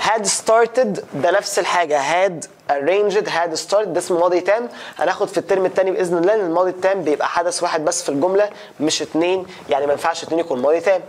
had started ده نفس الحاجة. had arranged had started ده اسمه ماضي تام. هناخد في الترم الثاني بإذن الله ان الماضي التام بيبقى حدث واحد بس في الجملة مش اتنين. يعني ما ينفعش اتنين يكون ماضي تام.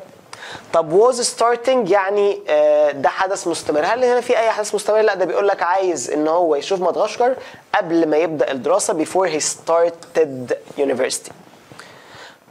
طب was starting يعني آه، ده حدث مستمر. هل هنا في أي حدث مستمر؟ لا ده بيقول لك عايز إن هو يشوف مدغشقر قبل ما يبدأ الدراسة before he started university.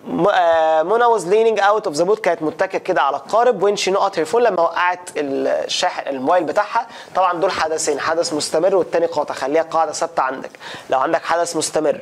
منى was leaning out of the boat كانت متكئة كده على القارب when she نقط her phone لما وقعت الشاحن الموبايل بتاعها. طبعا دول حدثين حدث مستمر والتاني قاطع خليها قاعدة ثابتة عندك. لو عندك حدث مستمر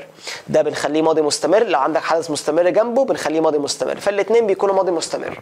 ده بنخليه ماضي مستمر. لو عندك حدث مستمر جنبه بنخليه ماضي مستمر. فالاثنين بيكونوا ماضي مستمر.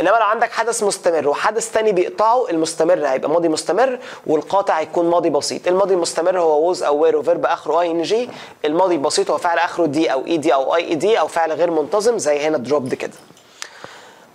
إنما لو عندك حدث مستمر وحدث تاني بيقطعه المستمر هيبقى ماضي مستمر والقاطع هيكون ماضي بسيط. الماضي المستمر هو was أو were و verb آخره ing الماضي البسيط هو فعل آخره d أو ed أو ied أو فعل غير منتظم زي هنا dropped كده.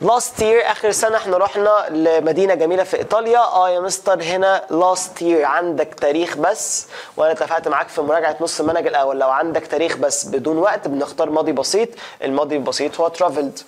last year آخر سنة إحنا رحنا لمدينة جميلة في إيطاليا. آه يا مستر هنا last year عندك تاريخ بس وأنا اتفقت معاك في مراجعة نص المنهج الأول. لو عندك تاريخ بس بدون وقت بنختار ماضي بسيط. الماضي البسيط هو traveled.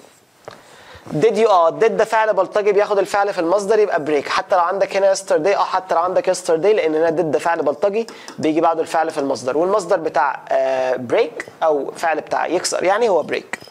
Did you آه did ده فعل بلطجي بياخد الفعل في المصدر يبقى break. حتى لو عندك هنا yesterday آه حتى لو عندك yesterday لأن هنا did ده فعل بلطجي بيجي بعده الفعل في المصدر. والمصدر بتاع آه break أو فعل بتاع يكسر يعني هو break.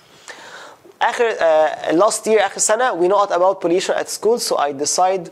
آخر آه، last year آخر سنة we نقط about pollution at school so I decided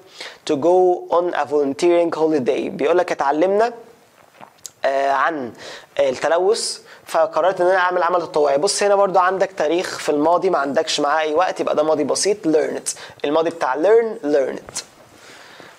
to go on a volunteering holiday بيقول لك اتعلمنا uh, عن التلوث فقررت إن أنا أعمل عمل تطوعي بص هنا برضو عندك تاريخ في الماضي ما عندكش معاه أي وقت يبقى ده ماضي بسيط learnt الماضي بتاع learn learnt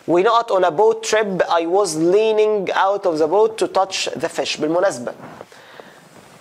We نقط on a boat trip. I was leaning out of the boat to touch the fish. بالمناسبة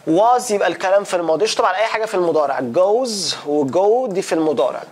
was يبقى الكلام في الماضي. اشطب على أي حاجة في المضارع. goes وجو دي في المضارع.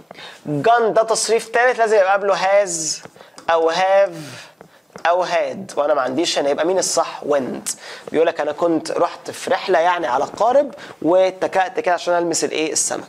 gone ده تصريف ثالث لازم يبقى قبله has أو have أو had وأنا ما عنديش هنا. يبقى مين الصح؟ went بيقول لك أنا كنت رحت في رحلة يعني على القارب واتكأت كده عشان ألمس الإيه؟ السمك.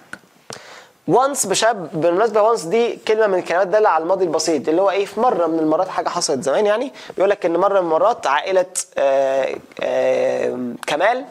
وانس بشاب بالمناسبة وانس دي كلمة من الكلمات داله على الماضي البسيط اللي هو إيه؟ في مرة من المرات حاجة حصلت زمان يعني بيقول لك إن مرة من المرات عائلة آه آه كمال آه،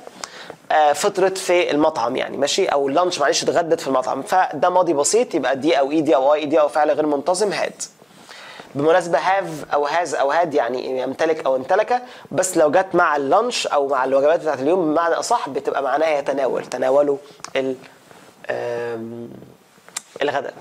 فطرت في المطعم يعني ماشي؟ أو ال lunch معلش اتغدت في المطعم. فده ماضي بسيط يبقى d أو ed أو ied أو فعل غير منتظم had. بالمناسبة have أو has أو had يعني يمتلك أو امتلك بس لو جت مع ال lunch أو مع الوجبات بتاعت اليوم بمعنى أصح بتبقى معناها يتناول تناولوا الغداء.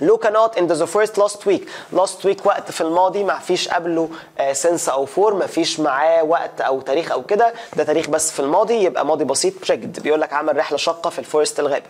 لوكا نقط in the forest last week last week وقت في الماضي ما فيش قبله since أو for ما فيش معاه وقت أو تاريخ أو كده. ده تاريخ بس في الماضي يبقى ماضي بسيط trekked بيقول لك عمل رحلة شاقة في ال forest الغابة.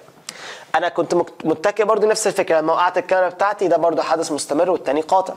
أنا كنت متكئ برضو نفس الفكرة لما وقعت الكاميرا بتاعتي ده برضو حدث مستمر والتاني قاطع.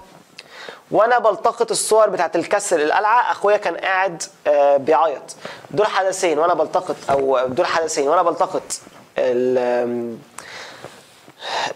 وأنا بلتقط الصور بتاعت ال castle القلعة أخويا كان قاعد آه، بيعيط. دول حدثين وأنا بلتقط أو دول حدثين وأنا بلتقط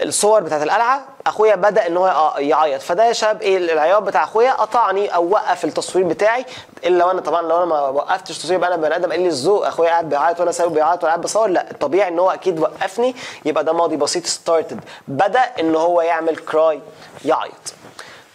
الصور بتاعت القلعة أخويا بدأ إن هو يعيط. فده يا شباب إيه العياط بتاع أخويا؟ قطعني أو وقف التصوير بتاعي إلا لو أنا طبعا لو أنا ما وقفتش تصوير يبقى أنا بني آدم. قليل الذوق أخويا قاعد بيعيط وأنا سايبه بيعيط وأنا قاعد بصور. لا الطبيعي إن هو أكيد وقفني يبقى ده ماضي بسيط started بدأ إن هو يعمل cry يعيط.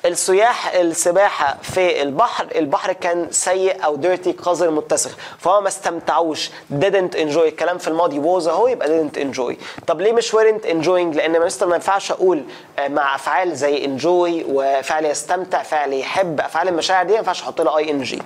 السياح السباحة في البحر البحر كان سيء أو dirty قذر متسخ فهو ما استمتعوش didn't enjoy. الكلام في الماضي was أهو يبقى didn't enjoy. طب ليه مش weren't enjoying لأن مستر ما ينفعش أقول آه، مع أفعال زي enjoy وفعل يستمتع فعل يحب أفعال المشاعر دي ما ينفعش أحط لها ing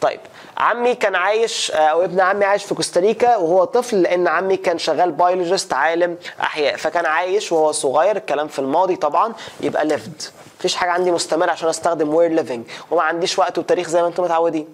طيب عمي كان عايش آه، أو ابن عمي عايش في كوستاريكا وهو طفل لأن عمي كان شغال biologist عالم أحياء فكان عايش وهو صغير. الكلام في الماضي طبعا يبقى lived. مفيش حاجة عندي مستمر عشان أستخدم were living وما عنديش وقت وتاريخ زي ما أنتم متعودين.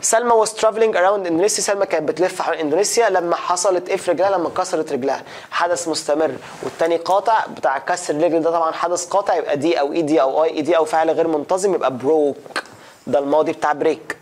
سلمى was traveling around إندونيسيا سلمى كانت بتلف حول إندونيسيا لما حصلت إيه في رجلها لما كسرت رجلها. حدث مستمر. والتاني قاطع بتاع كسر الرجل ده طبعا حدث قاطع يبقى d أو ed أو ied أو فعل غير منتظم يبقى broke ده الماضي بتاع break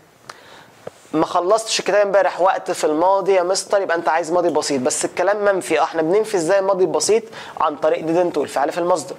ما خلصتش الكتاب امبارح وقت في الماضي يا مستر يبقى انت عايز ماضي بسيط. بس الكلام منفي. إحنا بننفي إزاي الماضي البسيط عن طريق didn't والفعل في المصدر.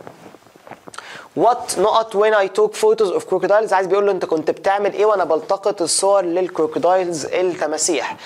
what نقط when I took photos of crocodiles. عايز بيقول له انت كنت بتعمل إيه وأنا بلتقط الصور لل crocodiles التماسيح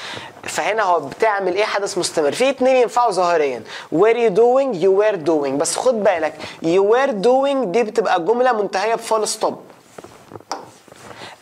فهنا هو بتعمل إيه؟ حدث مستمر. في اتنين ينفعوا ظاهريا. Were you doing you were doing. بس خد بالك you were doing دي بتبقى جملة منتهية بفول ستوب.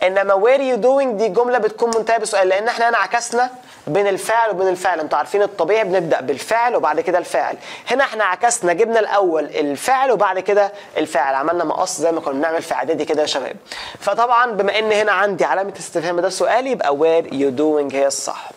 إنما where you doing دي جملة بتكون منتهية بسؤال. لأن إحنا هنا عكسنا. بين الفعل وبين الفعل أنتوا عارفين الطبيعي بنبدأ بالفعل وبعد كده الفاعل. هنا إحنا عكسنا جبنا الأول الفعل وبعد كده الفاعل. عملنا مقص زي ما كنا بنعمل في إعدادي كده يا شباب. فطبعا بما إن هنا عندي علامة استفهام ده سؤال يبقى where you doing هي الصح.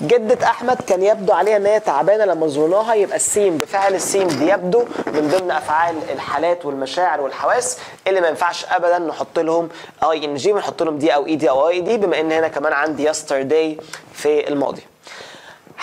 جدة أحمد كان يبدو عليها إن هي تعبانة لما زرناها يبقى السين بفعل السين دي يبدو من ضمن أفعال الحالات والمشاعر والحواس اللي ما ينفعش أبدا نحط لهم ing بنحط لهم d أو ed أو ied بما إن هنا كمان عندي yesterday في الماضي.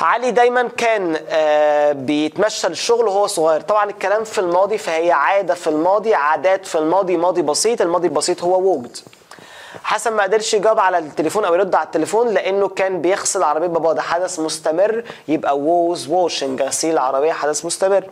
علي دايما كان آه، بيتمشى للشغل وهو صغير طبعا الكلام في الماضي فهي عادة في الماضي عادات في الماضي ماضي بسيط الماضي البسيط هو ووجد حسن ما قدرش يجاوب على التليفون أو يرد على التليفون لأنه كان بيغسل عربيه باباه ده حدث مستمر. يبقى was washing غسيل العربية. حدث مستمر.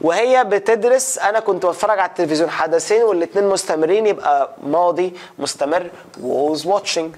وهي بتدرس. أنا كنت بتفرج على التلفزيون حدثين والاثنين مستمرين. يبقى ماضي مستمر. was watching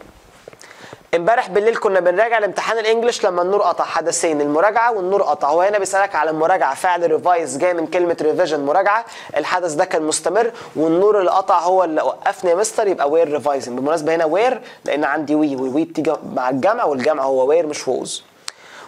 امبارح بالليل كنا بنراجع الامتحان ال English لما النور قطع. حدثين المراجعة والنور قطع. هو هنا بيسألك على المراجعه فعل revise جاي من كلمة revision مراجعة. الحدث ده كان مستمر والنور اللي قطع هو اللي وقفني يا مستر يبقى were revising بالمناسبه هنا were لأن عندي we وال we بتيجي مع الجمع والجمع هو were مش was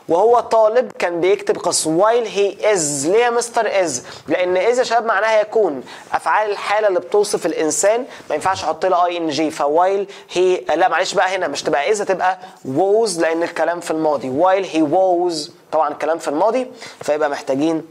وهو طالب كان بيكتب قص while he is ليه مستر is لأن is يا شباب معناها يكون. أفعال الحالة اللي بتوصف الإنسان ما ينفعش أحط لها ing ف while he لا معلش بقى هنا مش تبقى is هتبقى was لأن الكلام في الماضي. While he was طبعا الكلام في الماضي فيبقى محتاجين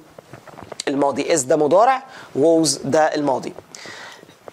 الماضي. Is ده مضارع was ده الماضي.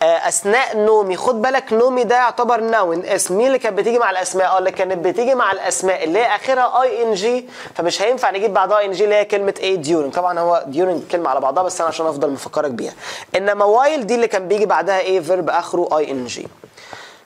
أثناء نومي. خد بالك نومي ده يعتبر noun اسم مين اللي كانت بتيجي مع الأسماء آه اللي كانت بتيجي مع الأسماء اللي هي آخرها ing فمش هينفع نجيب بعدها ing اللي هي كلمة إيه during طبعا هو during كلمة على بعضها بس أنا عشان أفضل مفكرك بيها. إنما while دي اللي كان بيجي بعدها إيه verb آخره ing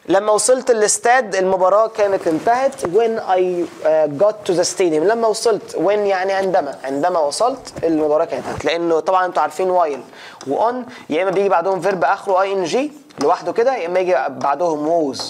لما وصلت الاستاد المباراة كانت انتهت when I uh, got to the stadium. لما وصلت when يعني عندما عندما وصلت المباراة كانت انتهت. لأنه طبعا أنتوا عارفين while و when يا إما بيجي بعدهم verb آخره ing لوحده كده يا إما يجي بعدهم was.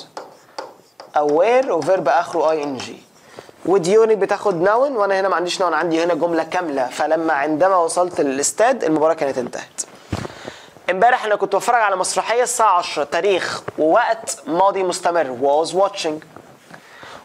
أو were و verb آخره ing و during بتاخد noun وأنا هنا ما عنديش noun عندي هنا جملة كاملة. فلما عندما وصلت للاستاد المباراة كانت انتهت. امبارح أنا كنت بتفرج على مسرحية الساعة 10 تاريخ ووقت ماضي مستمر was watching.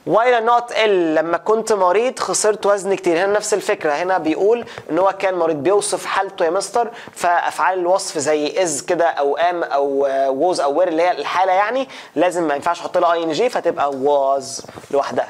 While نقط ill لما كنت مريض خسرت وزن كتير. هنا نفس الفكرة. هنا بيقول إن هو كان مريض بيوصف حالته يا مستر فأفعال الوصف زي is كده أو am أو was أو were اللي هي الحالة يعني لازم ما ينفعش أحط لها اي ان جي فتبقى was لوحدها.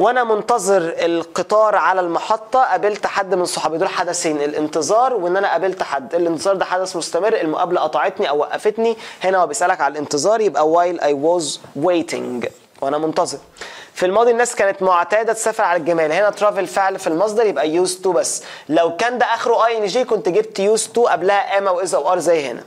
وأنا منتظر القطار على المحطة قابلت حد من صحابي. دول حدثين الانتظار وان أنا قابلت حد. الانتظار ده حدث مستمر المقابلة قطعتني أو وقفتني. هنا هو بيسألك على الانتظار يبقى while I was waiting. وأنا منتظر. في الماضي الناس كانت معتادة تسافر على الجمال. هنا ترافل فعل في المصدر يبقى used to بس. لو كان ده آخره ing كنت جبت used to قبلها am أو is أو are زي هنا.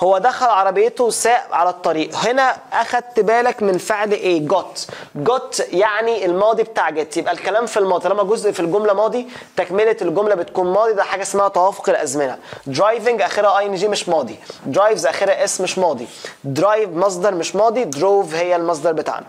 هو دخل عربيته وساق على الطريق. هنا أخدت بالك من فعل إيه؟ got got يعني الماضي بتاع get يبقى الكلام في الماضي طالما جزء في الجملة ماضي تكملة الجملة بتكون ماضي. ده حاجة اسمها توافق الأزمنة. driving أخرها ing مش ماضي. drives أخرها s مش ماضي. drive مصدر مش ماضي. drove هي المصدر بتاعنا.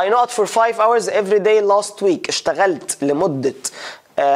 I not for five hours every day last week. اشتغلت لمدة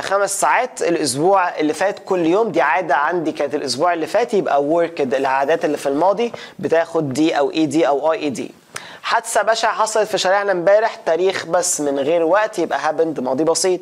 خمس ساعات الأسبوع اللي فات كل يوم. دي عادة عندي كانت الأسبوع اللي فات. يبقى worked العادات اللي في الماضي بتاخد دي أو اي دي أو اي اي دي حادثة بشعة حصلت في شارعنا امبارح. تاريخ بس من غير وقت. يبقى happened. ماضي بسيط.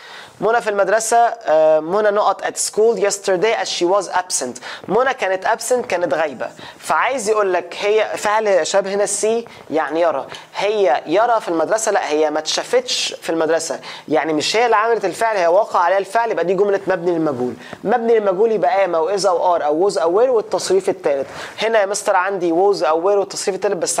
منى في المدرسة آه، منى نقط at school yesterday as she was absent. منى كانت absent كانت غايبة. فعايز يقول لك هي فعل شبه هنا see يعني يرى. هي يرى في المدرسة لا هي ما اتشافتش في المدرسة. يعني مش هي اللي عملت الفعل هي وقع عليها الفعل يبقى دي جملة مبني للمجهول. مبني للمجهول يبقى am أو is أو are أو were والتصريف الثالث هنا يا مستر عندي was أو were والتصريف الثالث بس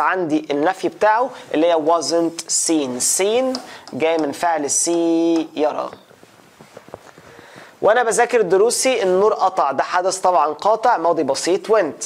عندي النفي بتاعه اللي هي wasn't seen. seen جاي من فعل see يرى. وأنا بذاكر دروسي النور قطع. ده حدث طبعا قاطع ماضي بسيط went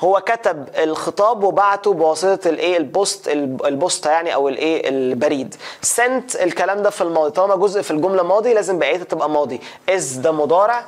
هو كتب الخطاب وبعته بواسطة الايه ال post البوسطه يعني أو الايه البريد. sent الكلام ده في الماضي. طالما جزء في الجملة ماضي لازم بقيتها تبقى ماضي. is ده مضارع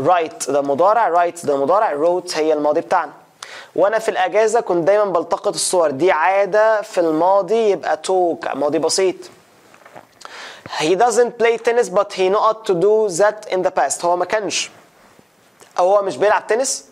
write ده مضارع write ده مضارع wrote هي الماضي بتاعنا. وأنا في الأجازة كنت دايما بلتقط الصور. دي عادة في الماضي يبقى took. ماضي بسيط. He doesn't play tennis but he how to do that in the past. هو ما كانش. أو هو مش بيلعب تنس.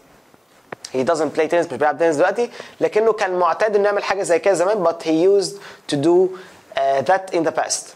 He doesn't play tennis مش بيلعب تنس دلوقتي. لكنه كان معتاد إنه يعمل حاجة زي كده زمان but he used to do uh, that in the past.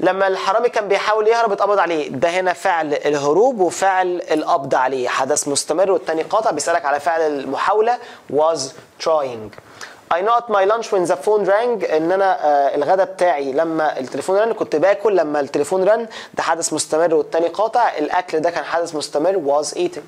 لما الحرامي كان بيحاول يهرب اتقبض عليه. ده هنا فعل الهروب وفعل القبض عليه. حدث مستمر والتاني قاطع. بيسألك على فعل المحاولة. Was trying. I not my lunch when the phone rang إن أنا آه الغدا بتاعي لما التليفون رن كنت باكل. لما التليفون رن ده حدث مستمر. والتاني قاطع الأكل ده كان حدث مستمر was eating.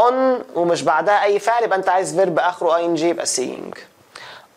On ومش بعدها أي فعل يبقى أنت عايز verb آخره ing يبقى seeing.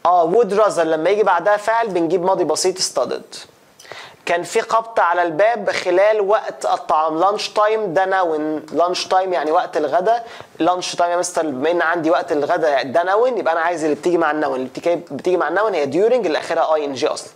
آه would rather لما يجي بعدها فعل بنجيب ماضي بسيط studied كان في خبط على الباب خلال وقت الطعام. lunch time ده noun lunch time يعني وقت الغداء lunch time يا مستر بما ان عندي وقت الغداء ده noun يبقى أنا عايز اللي بتيجي مع ال noun اللي بتيجي, مع ال noun هي during اللي اخرها ing أصلا.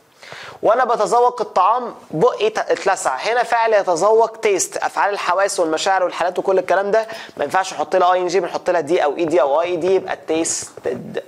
وأنا بتذوق الطعام بقي اتلسع. هنا فعل يتذوق taste أفعال الحواس والمشاعر والحالات وكل الكلام ده. ما ينفعش أحط لها ing بنحط لها d أو ed أو ied يبقى tasted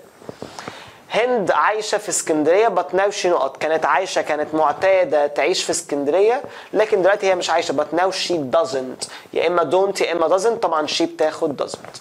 هند عايشة في اسكندرية but now she نقط. كانت عايشة كانت معتادة تعيش في اسكندرية لكن دلوقتي هي مش عايشة but now she doesn't. يا إما don't يا إما doesn't. طبعا she بتاخد doesn't.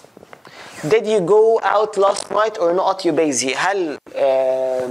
Did you go out last night or نقط you busy? هل آه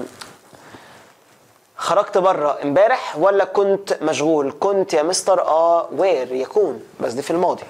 خرجت بره امبارح ولا كنت مشغول؟ كنت يا مستر آه were يكون. بس دي في الماضي.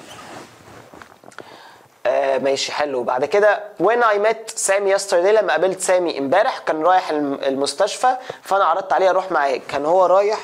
آه ماشي حلو. بعد كده when I met سامي yesterday لما قابلت سامي امبارح كان رايح الم- المستشفى فأنا عرضت عليه أروح معاه كان هو رايح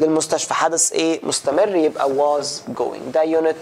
للمستشفى حدث إيه؟ مستمر يبقى was going. ده unit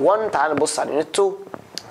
1 تعال نبص على unit 2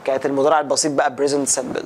كانت المضارع البسيط بقى present simple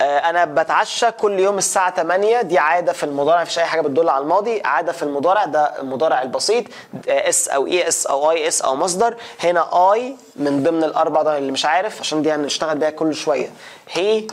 أنا بتعشى كل يوم الساعة 8 دي عادة في المضارع مفيش أي حاجة بتدل على الماضي. عادة في المضارع ده المضارع البسيط s أو es أو ies أو مصدر. هنا I من ضمن الأربع ضمائر اللي مش عارف عشان دي هنشتغل بيها كل شوية. he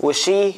و she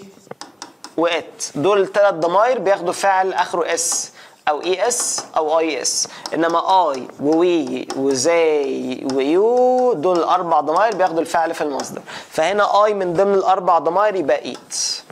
و it دول الثلاث ضمائر بياخدوا فعل آخره s أو es أو ies إنما I و we و they و you دول الأربع ضمائر بياخدوا الفعل في المصدر. فهنا I من ضمن الأربع ضمائر يبقى eat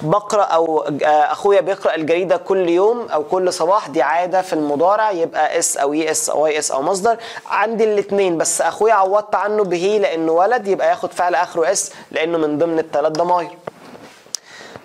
بقرأ أو آه، أخويا بيقرأ الجريدة كل يوم أو كل صباح دي عادة في المضارع يبقى s أو es أو ies أو مصدر. عندي الاثنين بس أخويا عوضت عنه ب he لأنه ولد يبقى ياخد فعل آخره s لأنه من ضمن الثلاث ضمائر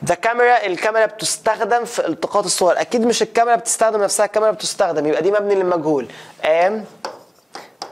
ده كاميرا الكاميرا بتستخدم في التقاط الصور. أكيد مش الكاميرا بتستخدم نفسها الكاميرا بتستخدم. يبقى دي مبني للمجهول. am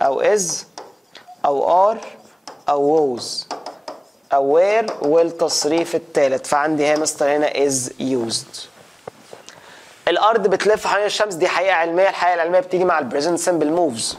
أو is أو are أو was أو were والتصريف الثالث. فعندي هي مستر هنا is used الأرض بتلف حوالين الشمس دي حقيقة علمية. الحقيقة العلمية بتيجي مع ال present simple moves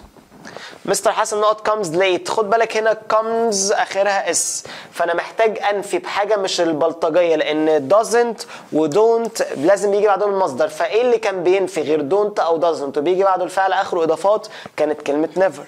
مستر حسن نقط comes late خد بالك هنا comes آخرها s فأنا محتاج أنفي بحاجة مش البلطجية لأن doesn't و don't لازم يجي بعدهم المصدر. فإيه اللي كان بينفي غير don't أو doesn't وبيجي بعده الفعل آخره إضافات كانت كلمة never.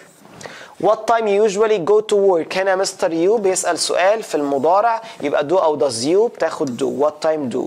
What time you usually go to work هنا مستر هو بيسأل سؤال في المضارع. يبقى do أو does you بتاخد do. What time do?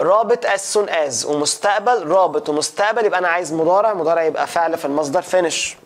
رابط as soon as. ومستقبل رابط. ومستقبل يبقى أنا عايز مضارع. مضارع يبقى فعل في المصدر finish.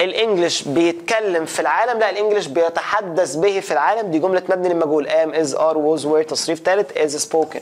ال English بيتكلم في العالم لا ال English بيتحدث به في العالم. دي جملة مبني للمجهول am is are was were تصريف ثالث is spoken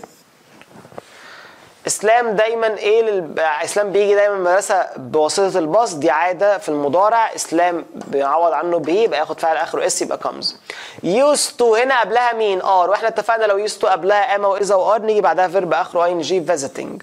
إسلام دايما إيه لل... إسلام بيجي دايما المدرسة بواسطة الباص دي عادة في المضارع. إسلام بيعوض عنه ب he يبقى ياخد فعل آخره s يبقى comes used to هنا قبلها مين؟ are وإحنا اتفقنا لو used to قبلها am و is و are نيجي بعدها verb آخره ing visiting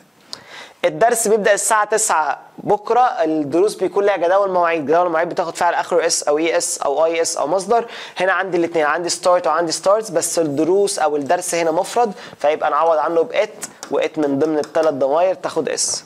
الدرس بيبدأ الساعة 9 بكرة. الدروس بيكون لها جداول مواعيد جداول المواعيد بتاخد فعل اخره s أو es أو ies أو مصدر. هنا عندي الاثنين عندي start وعندي starts بس الدروس أو الدرس هنا مفرد فيبقى نعوض عنه ب it و it من ضمن الثلاث ضماير تاخد s.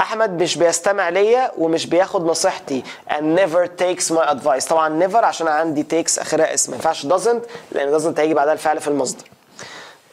أحمد مش بيستمع ليا ومش بياخد نصيحتي and never takes my advice. طبعا never عشان عندي takes أخرها s. ما ينفعش doesn't لأن doesn't هيجي بعدها الفعل في المصدر.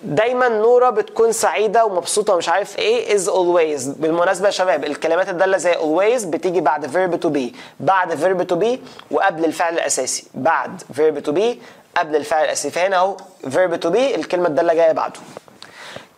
دايما نورة بتكون سعيدة ومبسوطة ومش عارف إيه is always. بالمناسبة يا شباب الكلمات الدالة زي always بتيجي بعد verb to be. بعد verb to be وقبل الفعل الأساسي. بعد verb to be قبل الفعل الأساسي. فهنا أهو verb to be الكلمة الدالة جاية بعده.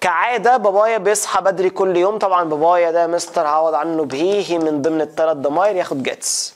كعادة بابايا بيصحى بدري كل يوم. طبعا بابايا ده مستر عوض عنه بهي هي من ضمن الثلاث ضماير ياخد جيتس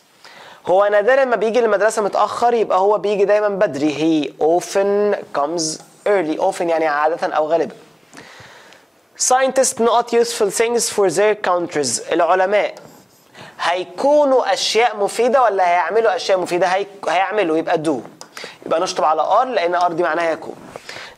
هو نادرا ما بيجي المدرسة متأخر يبقى هو بيجي دايما بدري. He often comes early often يعني عادة أو غالبا. Scientists not useful things for their countries. العلماء هيكونوا أشياء مفيدة ولا هيعملوا أشياء مفيدة؟ هي... هيعملوا يبقى do. يبقى نشطب على are لأن are دي معناها يكون.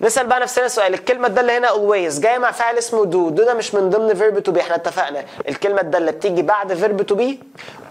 نسأل بقى نفسنا سؤال. الكلمة الدالة هنا always. جاية مع فعل اسمه do. Do ده مش من ضمن verb to be. إحنا اتفقنا. الكلمة الدالة بتيجي بعد verb to be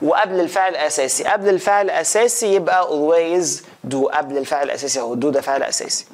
وقبل الفعل الأساسي. قبل الفعل الأساسي يبقى always do. قبل الفعل الأساسي أهو. Do ده فعل أساسي.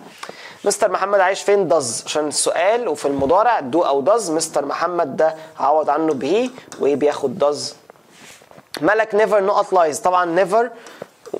مستر محمد عايش فين؟ does عشان السؤال وفي المضارع do أو does مستر محمد ده عوض عنه ب he وإيه؟ بياخد does ملك never نقط lies طبعا never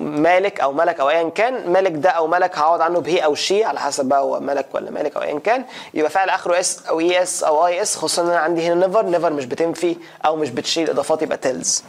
مالك أو ملك أو ايا كان. مالك ده أو ملك هعوض عنه ب he أو she على حسب بقى هو ملك ولا مالك أو ايا كان. يبقى فعل آخره s أو es أو ies خصوصا إن أنا عندي هنا never never مش بتنفي أو مش بتشيل. إضافات يبقى tells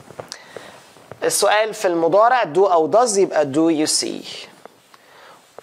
السؤال في المضارع do أو does يبقى you see. آه،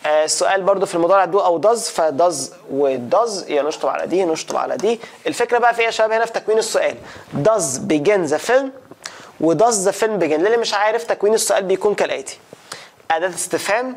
السؤال برضو في المضارع do أو does ف does و does يا نشطب على دي نشطب على دي. الفكرة بقى في إيه يا شباب؟ هنا في تكوين السؤال. Does begin the film وdoes the film begin للي مش عارف تكوين السؤال بيكون كالآتي. أداة استفهام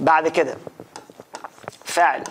بعد كده فاعل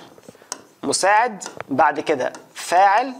مساعد بعد كده فاعل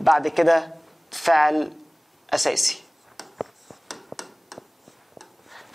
بعد كده فاعل أساسي.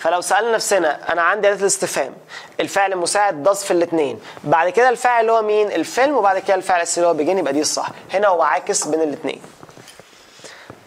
فلو سألنا نفسنا أنا عندي اداه الاستفهام. الفعل المساعد ضاز في الاثنين بعد كده الفاعل اللي هو مين؟ الفيلم وبعد كده الفعل الاساسي اللي هو بيجين يبقى دي الصح. هنا هو عاكس بين الاثنين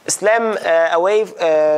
إسلام away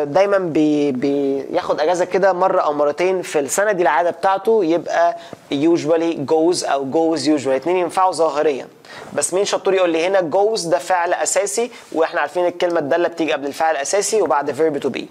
دايما بي بياخد أجازة كده مرة أو مرتين في السنة دي العادة بتاعته يبقى usually goes أو goes usually. الاثنين ينفعوا ظاهريا. بس مين شطور يقول لي هنا goes ده فعل أساسي وإحنا عارفين الكلمة الدالة بتيجي قبل الفعل الأساسي وبعد verb to be.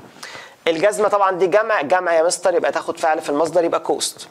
الجزمة طبعا دي جمع جمع يا مستر يبقى تاخد فعل في المصدر يبقى cost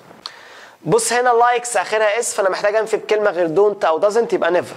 بص هنا likes آخرها s فأنا محتاج انفي بكلمه غير don't أو doesn't يبقى never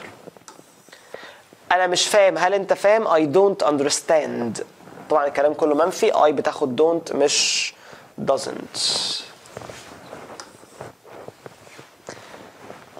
أنا مش فاهم هل أنت فاهم؟ I don't understand. طبعا الكلام كله منفي I بتاخد don't مش doesn't.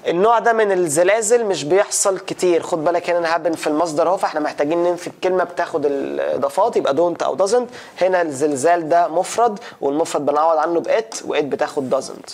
النوع ده من الزلازل مش بيحصل كتير. خد بالك هنا happen في المصدر اهو فاحنا محتاجين ننفي الكلمة بتاخد الاضافات يبقى don't أو doesn't. هنا الزلزال ده مفرد والمفرد بنعوض عنه ب it و it بتاخد doesn't.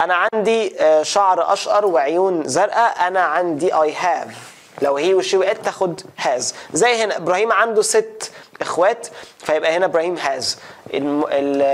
أنا عندي آه، شعر أشقر وعيون زرقاء أنا عندي I have لو he و she و it تاخد has. زي هنا إبراهيم عنده ست إخوات فيبقى هنا إبراهيم has. ال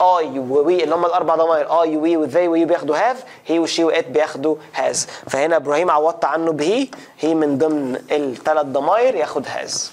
I و we اللي هم الأربع ضمائر آي وي وذي وي بياخدوا هاف هي وشي وات بياخدوا هاز. فهنا إبراهيم عوضت عنه ب he he من ضمن الثلاث ضمائر ياخد has.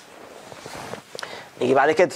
نيجي بعد كده.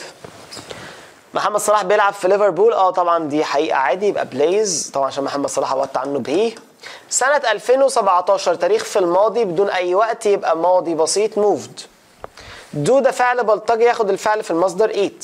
محمد صلاح بيلعب في ليفربول. آه طبعا دي حقيقة عادي يبقى plays. طبعا عشان محمد صلاح عوضت عنه ب he. سنة 2017 تاريخ في الماضي بدون أي وقت يبقى ماضي بسيط moved. Do ده فعل بلطجي ياخد الفعل في المصدر eat.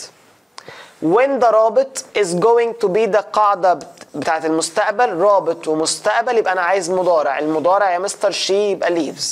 When ده رابط is going to be ده قاعدة بت- بتاعت المستقبل رابط ومستقبل يبقى أنا عايز مضارع. المضارع يا مستر she يبقى leaves.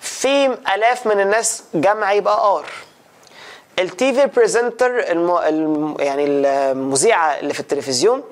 في آلاف من الناس جمع يبقى are ال TV presenter الم... الم... يعني المذيعة اللي في التلفزيون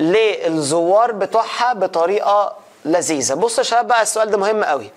للزوار بتوعها بطريقة لذيذة. بص يا شباب بقى السؤال ده مهم قوي.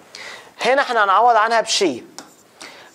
هنا إحنا هنعوض عنها ب she.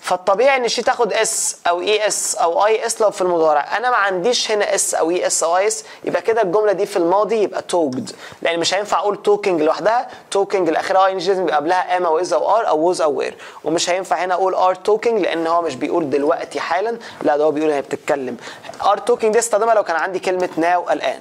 فالطبيعي إن she تاخد s أو es أو ies لو في المضارع. أنا ما عنديش هنا s أو es أو ies يبقى كده الجملة دي في الماضي يبقى talked لأن مش هينفع أقول talking لوحدها. talking الأخيرة اي لازم يبقى قبلها am أو is أو are أو was أو were ومش هينفع هنا أقول are talking لأن هو مش بيقول دلوقتي حالا. لا ده هو بيقول هي بتتكلم. are talking دي استخدمها لو كان عندي كلمة now الآن.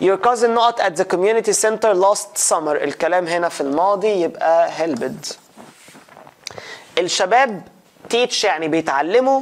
Your cousin not at the community center last summer. الكلام هنا في الماضي يبقى helped الشباب teach يعني بيتعلموا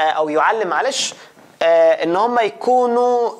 آه، أو يعلم معلش آه، إن هم يكونوا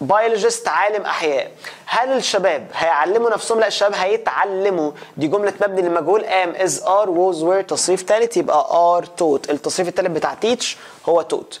biologist عالم أحياء. هل الشباب هيعلموا نفسهم؟ لا الشباب هيتعلموا. دي جملة مبني للمجهول am is are was were تصريف ثالث يبقى are taught التصريف الثالث بتاع teach هو توت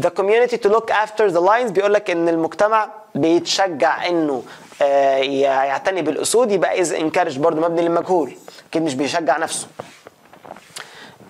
the community to look after the lines بيقول لك إن المجتمع بيتشجع إنه آه، يعتني بالأسود. يبقى از encourage برضه مبني للمجهول. أكيد مش بيشجع نفسه.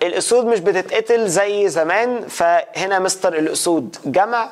الأسود مش بتتقتل زي زمان فهنا مستر الأسود جمع.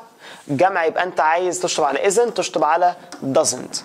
جمع يبقى أنت عايز تشطب على اذن تشطب على doesn't.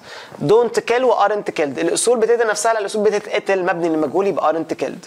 Don't kill و aren't killed. الأسود بتقتل نفسها لا الأسود بتتقتل مبني للمجهول يبقى aren't killed.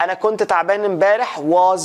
أنا كنت تعبان امبارح was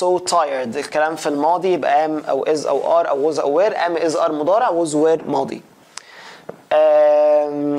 so tired. الكلام في الماضي يبقى am أو is أو are أو was أو were am is are مضارع was were ماضي.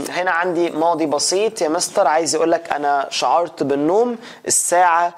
هنا عندي ماضي بسيط. يا مستر عايز يقول لك أنا شعرت بالنوم الساعة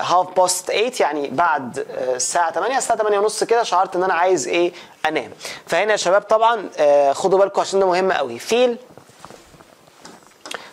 half past 8 يعني بعد آه، الساعة 8 الساعة 8 ونص كده شعرت إن أنا عايز إيه؟ أنام. فهنا يا شباب طبعا آه، خدوا بالكم عشان ده مهم قوي. fell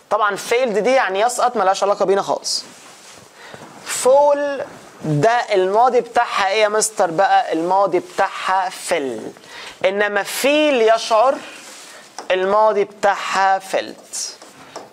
طبعا failed دي يعني يسقط ملهاش علاقة بينا خالص. fall ده الماضي بتاعها إيه يا مستر بقى؟ الماضي بتاعها fell. إنما feel يشعر الماضي بتاعها felt.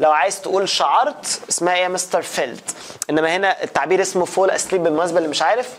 لو عايز تقول شعرت اسمها إيه يا مستر؟ felt. إنما هنا التعبير اسمه fall asleep بالمناسبة اللي مش عارف.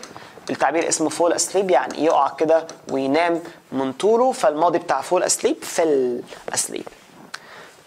التعبير اسمه fall asleep يعني يقع كده وينام من طوله فالماضي بتاع fall asleep fell asleep.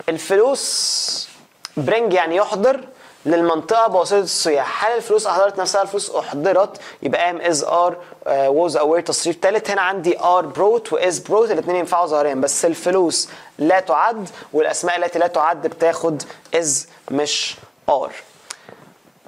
الفلوس bring يعني يحضر. للمنطقة بواسطه السياح. هل الفلوس أحضرت نفسها؟ الفلوس أحضرت. يبقى am is are was أو were تصريف ثالث هنا عندي are brought was brought الاثنين ينفعوا ظاهريا بس الفلوس لا تعد والأسماء التي لا تعد بتاخد is مش are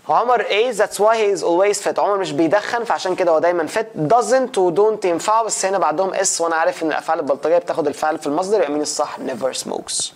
عمر A that's why he is always fit. عمر مش بيدخن فعشان كده هو دايما fit. Doesn't و don't ينفعوا. بس هنا بعدهم s وأنا عارف إن الأفعال البلطجية بتاخد الفعل في المصدر. يبقى مين الصح never smokes.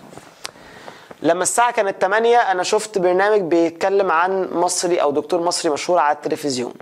لما الساعة كانت 8 أنا شفت برنامج بيتكلم عن مصري أو دكتور مصري مشهور على التلفزيون.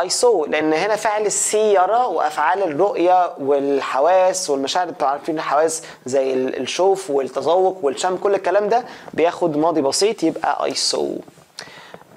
I saw لأن هنا فعل ال see يرى وأفعال الرؤية والحواس والمشاعر أنتوا عارفين الحواس زي ال- الشوف والتذوق والشم كل الكلام ده بياخد ماضي بسيط يبقى I saw.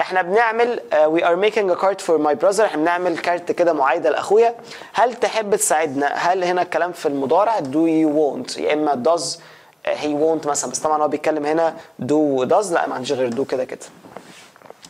إحنا بنعمل we are making a card for my brother إحنا بنعمل كارت كده معايدة لأخويا هل تحب تساعدنا هل هنا الكلام في المضارع do you want يا إما does هي want مثلا بس طبعا هو بيتكلم هنا do does لا ما عنديش غير do كده كده.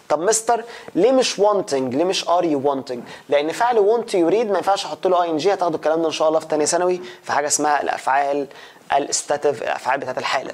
طب مستر ليه مش wanting ليه مش are you wanting لأن فعل want يريد ما ينفعش أحط له ing هتاخدوا الكلام ده إن شاء الله في ثانية ثانوي في حاجة اسمها الأفعال ال stative الأفعال بتاعت الحالة.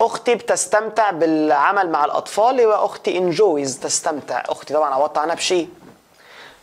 أختي بتستمتع بالعمل مع الأطفال يبقى أختي enjoys تستمتع. أختي طبعا عوضت عنها ب she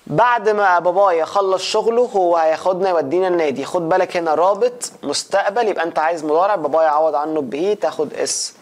بعد ما بابايا خلص شغله هو هياخدنا يودينا النادي. خد بالك هنا رابط مستقبل يبقى انت عايز مضارع بابايا عوض عنه ب he تاخد s.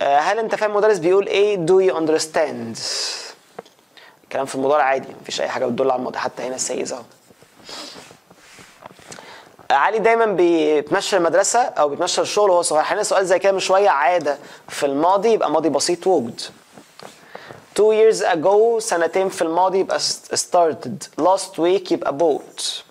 آه، هل انت فاهم المدرس بيقول إيه؟ Do you understand? الكلام في المضارع عادي مفيش أي حاجة بتدل على الماضي حتى هنا سيز اهو علي دايما بيتمشى المدرسة أو بيتمشى الشغل وهو صغير. حاليا سؤال زي كده من شوية عادة في الماضي يبقى ماضي بسيط وجد two years ago سنتين في الماضي يبقى started. Last week يبقى bought.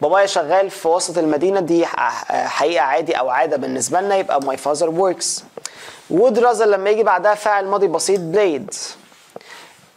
بابايا شغال في وسط المدينة دي حقيقة عادي أو عادة بالنسبة لنا يبقى my father works. Would rather لما يجي بعدها فاعل ماضي بسيط played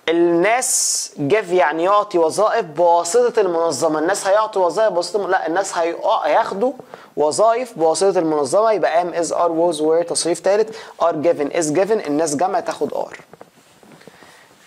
الناس give يعني يعطي وظائف بواسطة المنظمة. الناس هيعطوا وظائف بواسطة لا الناس هي- هياخدوا وظائف بواسطة المنظمة. يبقى am is are was were تصريف ثالث are given is given. الناس جمع تاخد are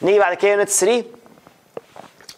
نيجي بعد كده unit 3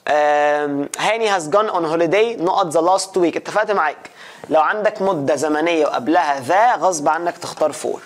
آم، هاني has gone on holiday نقط the last week اتفقت معاك. لو عندك مدة زمنية وقبلها the غصب عنك تختار for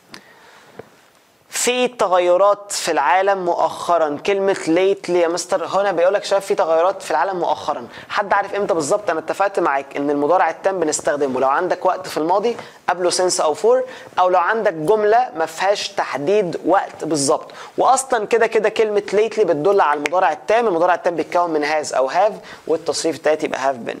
في تغيرات في العالم مؤخرا. كلمة lately يا مستر؟ هنا بيقول لك شايف في تغيرات في العالم مؤخرا. حد عارف إمتى بالظبط؟ أنا اتفقت معاك إن المضارع التام بنستخدمه. لو عندك وقت في الماضي قبله since أو for أو لو عندك جملة ما فيهاش تحديد وقت بالظبط. واصلا كده كده كلمة lately بتدل على المضارع التام. المضارع التام بيتكون من has أو have والتصريف التالت يبقى have been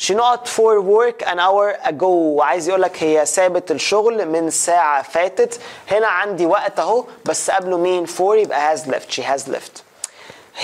She not for work an hour ago. وعايز يقول لك هي سابت الشغل من ساعة فاتت. هنا عندي وقت اهو بس قبله مين؟ For يبقى has left. She has left.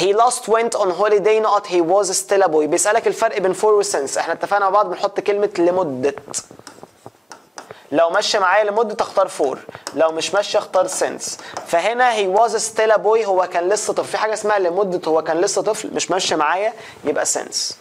He last went on holiday not. He was still a boy. بيسألك الفرق بين for و since إحنا اتفقنا مع بعض بنحط كلمة لمدة. لو ماشية معايا لمدة اختار for لو مش ماشية اختار since فهنا he was still boy هو كان لسه طفل. في حاجة اسمها لمدة. هو كان لسه طفل. مش ماشية معايا يبقى since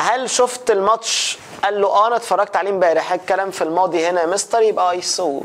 هل شفت الماتش؟ قال له آه أنا اتفرجت عليه امبارح. الكلام في الماضي هنا مستر؟ يبقى I saw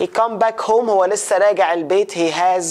he come back home. هو لسه راجع البيت. Has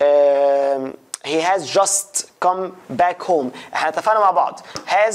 um, he has just come back home. إحنا اتفقنا مع بعض. Has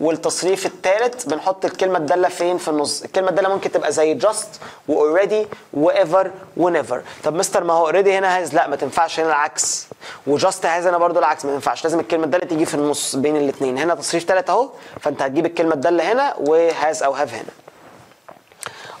والتصريف الثالث بنحط الكلمة الدالة فين في النص؟ الكلمة الدالة ممكن تبقى زي just و already و ever و never. طب مستر ما هو already هنا has لا ما تنفعش هنا العكس. و just has هنا برضو العكس ما ينفعش لازم الكلمة الدالة تيجي في النص بين الاثنين هنا تصريف ثالث اهو فانت هتجيب الكلمة الدالة هنا و has أو have هنا.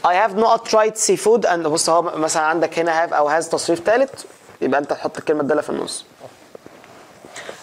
I have not tried seafood and بص اهو مثلا عندك هنا have أو has تصريف ثالث يبقى انت تحط الكلمة الدالة في النص.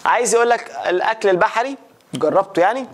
عايز يقول لك الأكل البحري جربته يعني؟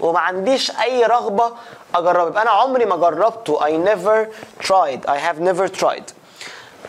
وما عنديش أي رغبة أجربه. يبقى أنا عمري ما جربته. I never tried. I have never tried.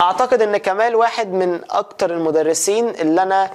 أعتقد إن كمال واحد من أكتر المدرسين اللي أنا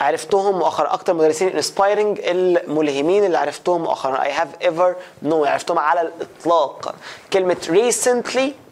عرفتهم مؤخرا أكتر مدرسين inspiring الملهمين اللي عرفتهم مؤخرا. I have ever known عرفتهم على الإطلاق. كلمة recently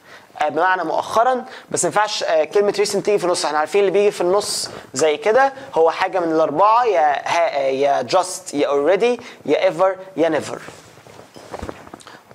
بمعنى مؤخرا بس ما ينفعش آه، كلمة recent تيجي في النص. إحنا عارفين اللي بيجي في النص زي كده هو حاجة من الأربعة يا ها يا just يا already يا ever يا never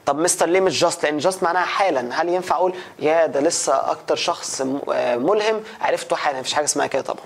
طب مستر ليه مش just لأن just معناها حالا. هل ينفع أقول يا ده لسه أكتر شخص آه، ملهم؟ عرفته حالا. مفيش حاجة اسمها كده طبعا.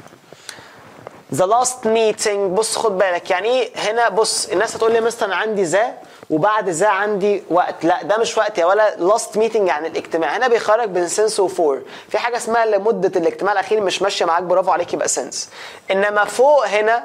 the last meeting بص خد بالك. يعني إيه؟ هنا بص الناس هتقول لي مثلا عندي the وبعد the عندي وقت. لا ده مش وقت يا ولا last meeting يعني الاجتماع. هنا بيخيرك بين since و for في حاجة اسمها لمدة الاجتماع الأخير مش ماشية معاك برافو عليك يبقى since إنما فوق هنا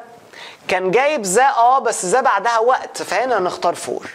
كان جايب the آه بس the بعدها وقت فهنا نختار for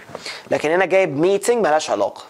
لكن هنا جايب meeting ملهاش علاقة.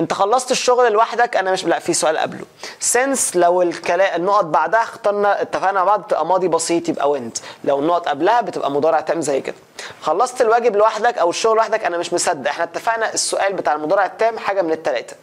انت خلصت الشغل لوحدك أنا مش لا في سؤال قبله. since لو الكلام النقط بعدها اخترنا اتفقنا مع بعض تبقى ماضي بسيط يبقى went لو النقط قبلها بتبقى مضارع تام زي كده. خلصت الواجب لوحدك أو الشغل لوحدك أنا مش مصدق. إحنا اتفقنا السؤال بتاع المضارع التام حاجة من الثلاثه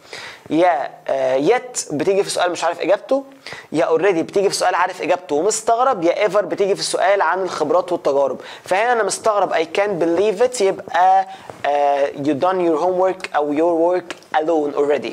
يا آه yet بتيجي في سؤال مش عارف إجابته يا already بتيجي في سؤال عارف إجابته ومستغرب يا ever بتيجي في السؤال عن الخبرات والتجارب. فهنا أنا مستغرب I can't believe it يبقى uh, you done your homework أو your work alone already.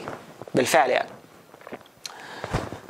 بالفعل يعني.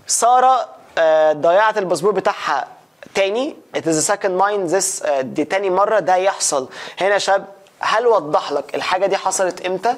سارة آه، ضيعت الباسبور بتاعها تاني. It is the second time. This آه، دي تاني مرة ده يحصل. هنا يا شباب هل وضح لك الحاجة دي حصلت إمتى؟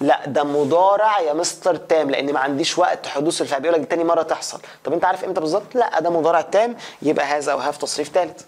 لا ده مضارع يا مستر تام لأن ما عنديش وقت حدوث الفعل. بيقول لك تاني مرة تحصل. طب أنت عارف إمتى بالظبط؟ لا ده مضارع تام. يبقى has أو have تصريف ثالث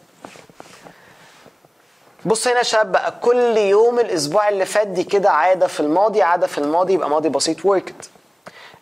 بص هنا يا شباب بقى كل يوم الأسبوع اللي فات دي كده عادة في الماضي عادة في الماضي يبقى ماضي بسيط worked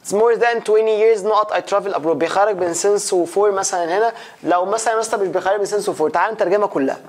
It's more than 20 years not I travel abroad. بيخرج بين سنس وفور مثلا هنا. لو مثلا مثلا مش بيخرج بين سنس وفور تعال نترجمها كلها.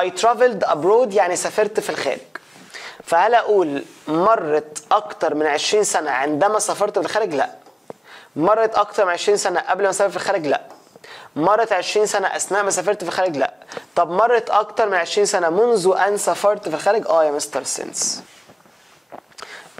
I traveled abroad يعني سافرت في الخارج. فهل أقول مرت أكتر من 20 سنة عندما سافرت في الخارج؟ لا. مرت أكتر من 20 سنة قبل ما أسافر في الخارج؟ لا. مرت 20 سنة أثناء ما سافرت في الخارج؟ لا. طب مرت أكتر من 20 سنة منذ أن سافرت في الخارج؟ آه يا مستر since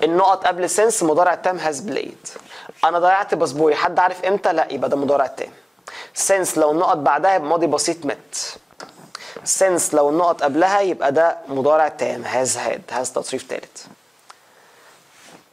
النقط قبل since مضارع تام has played أنا ضيعت باسبوري حد عارف إمتى؟ لا يبقى ده مضارع تام since لو النقط بعدها يبقى ماضي بسيط met since لو النقط قبلها يبقى ده مضارع تام has had has تصريف ثالث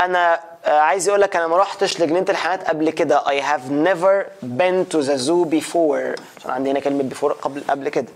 أنا آه، عايز أقول لك أنا ما رحتش لجنينة الحيوانات قبل كده. I have never been to the zoo before. عشان عندي هنا كلمة before قبل قبل كده.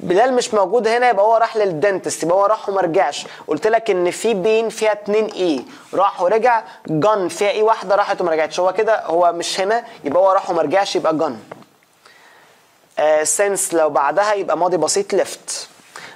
بلال مش موجود هنا يبقى هو راح لل dentist يبقى هو راح وما رجعش. قلت لك إن في been فيها اتنين e راح ورجع gone فيها e واحدة راحت وما رجعتش. هو كده هو مش هنا يبقى هو راح وما رجعش يبقى gone. since لو بعدها يبقى ماضي بسيط left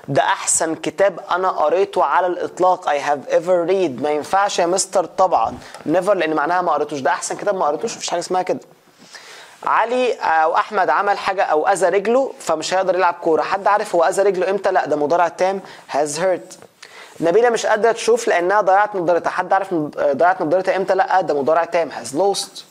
ده أحسن كتاب أنا قريته على الإطلاق. I have ever read. ما ينفعش يا مستر طبعا. Never لأن معناها ما قريتوش. ده أحسن كتاب ما قريتوش مفيش حاجة اسمها كده. علي أو احمد عمل حاجة أو اذى رجله فمش هيقدر يلعب كوره. حد عارف هو اذى رجله إمتى؟ لا ده مضارع تام has hurt. نبيلة مش قادرة تشوف لأنها ضيعت نظارتها حد عارف ضيعت نظارتها إمتى؟ لا ده مضارع تام has lost.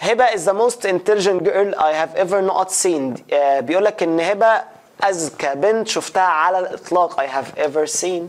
هبة is the most intelligent girl I have ever not seen. آه، بيقول لك إن هبة أذكى بنت شفتها على الإطلاق I have ever seen.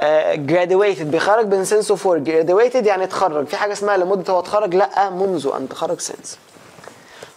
آه، graduated بيخرج بين since و for graduated يعني اتخرج. في حاجة اسمها لمدة هو اتخرج؟ لأ منذ أن تخرج since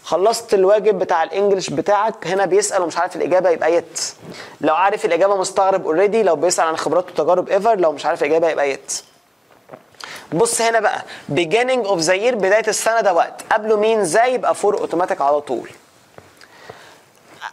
خلصت الواجب بتاع ال English بتاعك هنا بيسأل ومش عارف الإجابة يبقى yet لو عارف الإجابة مستغرب already لو بيسأل عن خبرات وتجارب ever لو مش عارف الإجابة يبقى yet بص هنا بقى beginning of the year بداية السنة ده وقت. قبله مين زي يبقى for automatic على طول.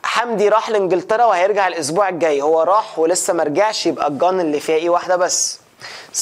حمدي راح لإنجلترا وهيرجع الأسبوع الجاي. هو راح ولسه ما رجعش يبقى ال gone اللي فيها e؟ واحدة بس.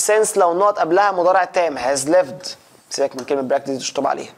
Since لو النقط قبلها مضارع تام. Has lived. سيبك من كلمة practice دي تشطب عليها.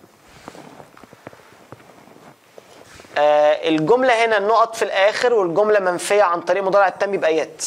آه الجملة هنا النقط في الآخر والجملة منفية عن طريق مضارع التام يبقى yet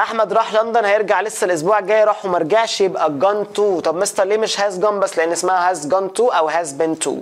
أحمد راح لندن هيرجع لسه الأسبوع الجاي راح وما رجعش يبقى gone to طب مستر ليه مش has gone بس لأن اسمها has gone to أو has been to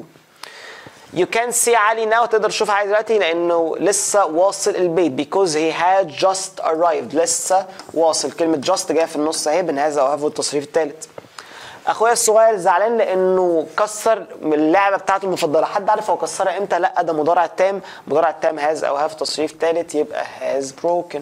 You can see علي now تقدر تشوف علي دلوقتي لأنه لسه واصل البيت because he has just arrived لسه واصل. كلمة just جاية في النص أهي بين هذا وهذا التصريف الثالث أخويا الصغير زعلان لأنه كسر اللعبة بتاعته المفضلة. حد عارف هو كسرها إمتى؟ لأ ده مضارع تام. مضارع تام has أو have تصريف ثالث يبقى has broken.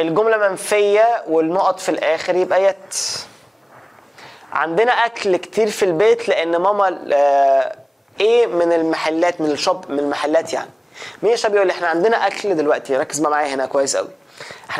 الجملة منفية والنقط في الآخر يبقى yet عندنا أكل كتير في البيت لأن ماما آه، إيه من المحلات من ال shop من المحلات يعني. مين يا شباب يقول إحنا عندنا أكل دلوقتي؟ ركز معايا هنا كويس قوي.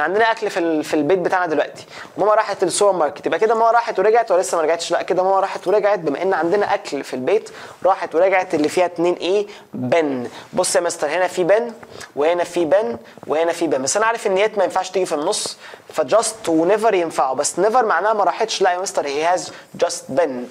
إحنا عندنا أكل في في البيت بتاعنا دلوقتي. ماما راحت السوبر ماركت يبقى كده ماما راحت ورجعت ولا لسه ما رجعتش؟ لا كده ماما راحت ورجعت بما إن عندنا أكل في البيت راحت ورجعت اللي فيها اتنين e؟ been. بص يا مستر هنا في been وهنا في been وهنا في been. بس أنا عارف إن ما ينفعش تيجي في النص ف just و never ينفعوا بس never معناها ما راحتش. لا يا مستر هي has just been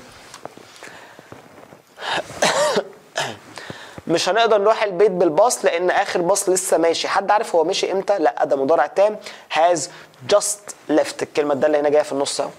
مش هنقدر نروح البيت بالباص لأن اخر باص لسه ماشي. حد عارف هو مشي إمتى؟ لا ده مضارع تام. has just left. الكلمة ده اللي هنا جاية في النص أهو.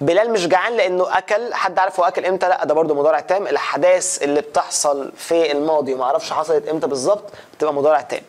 بلال مش جعان لأنه أكل. حد عارف هو أكل إمتى؟ لا ده برده مضارع تام. الأحداث اللي بتحصل في الماضي وما أعرفش حصلت إمتى بالظبط بتبقى مضارع تام.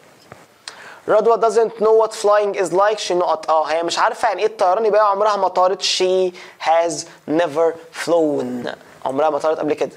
رضوى doesn't know what flying is like. She not آه هي مش عارفة يعني إيه الطيران يبقى عمرها ما طارت. She has never flown. عمرها ما طارت قبل كده.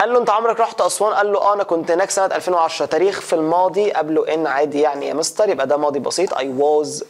قال له أنت عمرك رحت أسوان؟ قال له آه أنا كنت هناك سنة 2010 تاريخ في الماضي قبله إن عادي يعني يا مستر يبقى ده ماضي بسيط. I was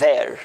there.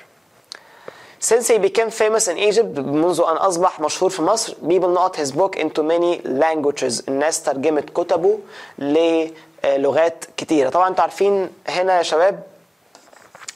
Since he became famous in Egypt منذ أن أصبح مشهور في مصر people not his book into many languages. الناس ترجمت كتبه للغات كتيرة. طبعا أنتوا عارفين هنا يا شباب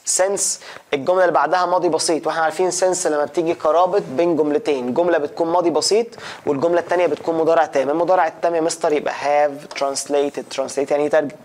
سنس الجملة اللي بعدها ماضي بسيط وإحنا عارفين سنس لما بتيجي قرابة بين جملتين جملة بتكون ماضي بسيط والجملة الثانية بتكون مضارع تام المضارع التام يا مستر يبقى have translated translate يعني يترجم.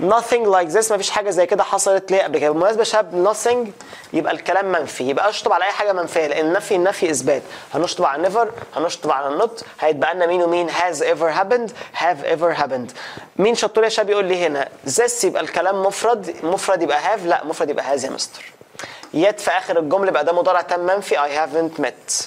Nothing like this. مفيش حاجة زي كده حصلت ليه قبل كده. بالمناسبه شاب nothing يبقى الكلام منفي. يبقى اشطب على أي حاجة منفية لأن النفي النفي إثبات. هنشطب على never هنشطب على not. هيتبقى لنا مين ومين has ever happened have ever happened. مين شطور يا شاب يقول لي هنا this يبقى الكلام مفرد مفرد يبقى have لا مفرد يبقى has يا مستر. yet في آخر الجملة يبقى ده مضارع تام منفي I haven't met.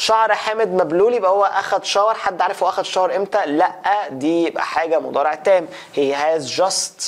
شعر حامد مبلول يبقى هو أخد شاور. حد عارف هو أخد شاور إمتى؟ لأ دي يبقى حاجة مضارع تام. Has just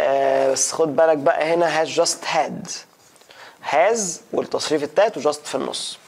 آه بس خد بالك بقى هنا has just had. Has والتصريف التالت وجاست في النص.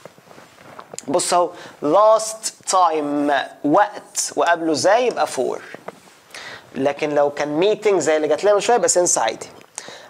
بص أهو last time وقت وقبله زي يبقى for لكن لو كان meeting زي اللي جات لنا من شوية يبقى since عادي.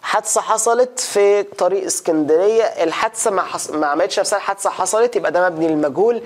حادثة حصلت في طريق اسكندرية. الحادثة ما حص... ما عملتش نفسها الحادثة حصلت. يبقى ده مبني للمجهول.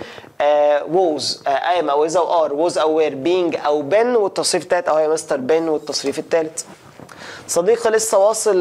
was am أو is و are was أو were being أو been والتصريف الثالث اهو يا مستر been والتصريف الثالث صديقي لسه واصل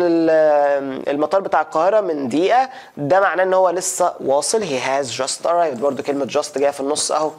المطار بتاع القاهرة من دقيقة. ده معناه إن هو لسه واصل. He has just arrived. برضو كلمة just جاية في النص أهو.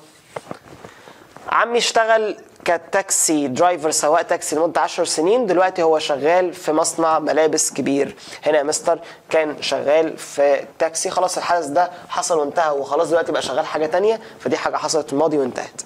عمي اشتغل كتاكسي driver سواق تاكسي لمدة 10 سنين. دلوقتي هو شغال في مصنع ملابس كبير. هنا يا مستر كان شغال في تاكسي. خلاص الحدث ده حصل وانتهى وخلاص. دلوقتي بقى شغال حاجة تانية. فدي حاجة حصلت في الماضي وانتهت.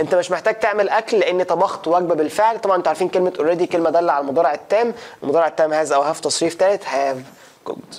انت مش محتاج تعمل أكل لأن طبخت وجبة بالفعل. طبعا أنتوا عارفين كلمة already كلمة دالة على المضارع التام. المضارع التام has أو have تصريف ثالث have cooked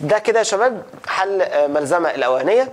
ده كده يا شباب حل ملزمة الأولانية.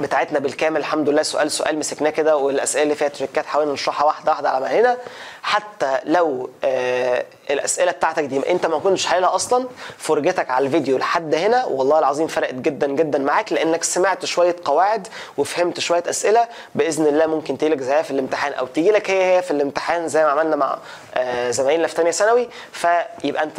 بتاعتنا بالكامل الحمد لله. سؤال سؤال مسكناه كده والأسئلة اللي فيها تريكات حاولنا نشرحها واحدة واحدة على ما هنا حتى لو آه الأسئلة بتاعتك دي أنت ما كنتش حللها أصلا فرجتك على الفيديو لحد هنا. والله العظيم فرقت جدا جدا معاك لأنك سمعت شوية قواعد وفهمت شوية أسئلة. بإذن الله ممكن تيجي لك زيها في الامتحان أو تيجي لك هي هي في الامتحان زي ما عملنا مع آه زمايلنا في ثانية ثانوي. فيبقى أنت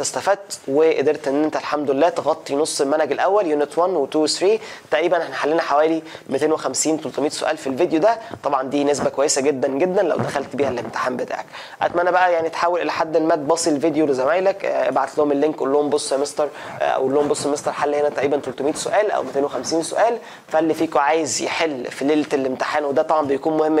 استفدت وقدرت إن أنت الحمد لله تغطي نص المنهج الأول unit 1 و 2 و 3 تقريبا إحنا حلينا حوالي 250 300 سؤال في الفيديو ده. طبعا دي نسبة كويسة جدا جدا لو دخلت بيها الامتحان بتاعك. أتمنى بقى يعني تحاول إلى حد ما تبصي الفيديو لزمايلك. ابعت لهم ال link قول لهم بص يا مستر أقول لهم بص يا مستر حل هنا تقريبا 300 سؤال أو 250 سؤال. فاللي فيكم عايز يحل في ليلة الامتحان وده طبعا بيكون مهم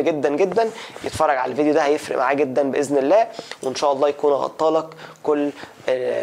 جدا جدا يتفرج على الفيديو ده هيفرق معاه جدا بإذن الله. وإن شاء الله يكون غطى لك كل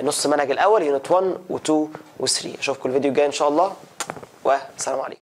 نص منهج الأول يونت 1 و2 و3 أشوفكم الفيديو الجاي إن شاء الله والسلام عليكم.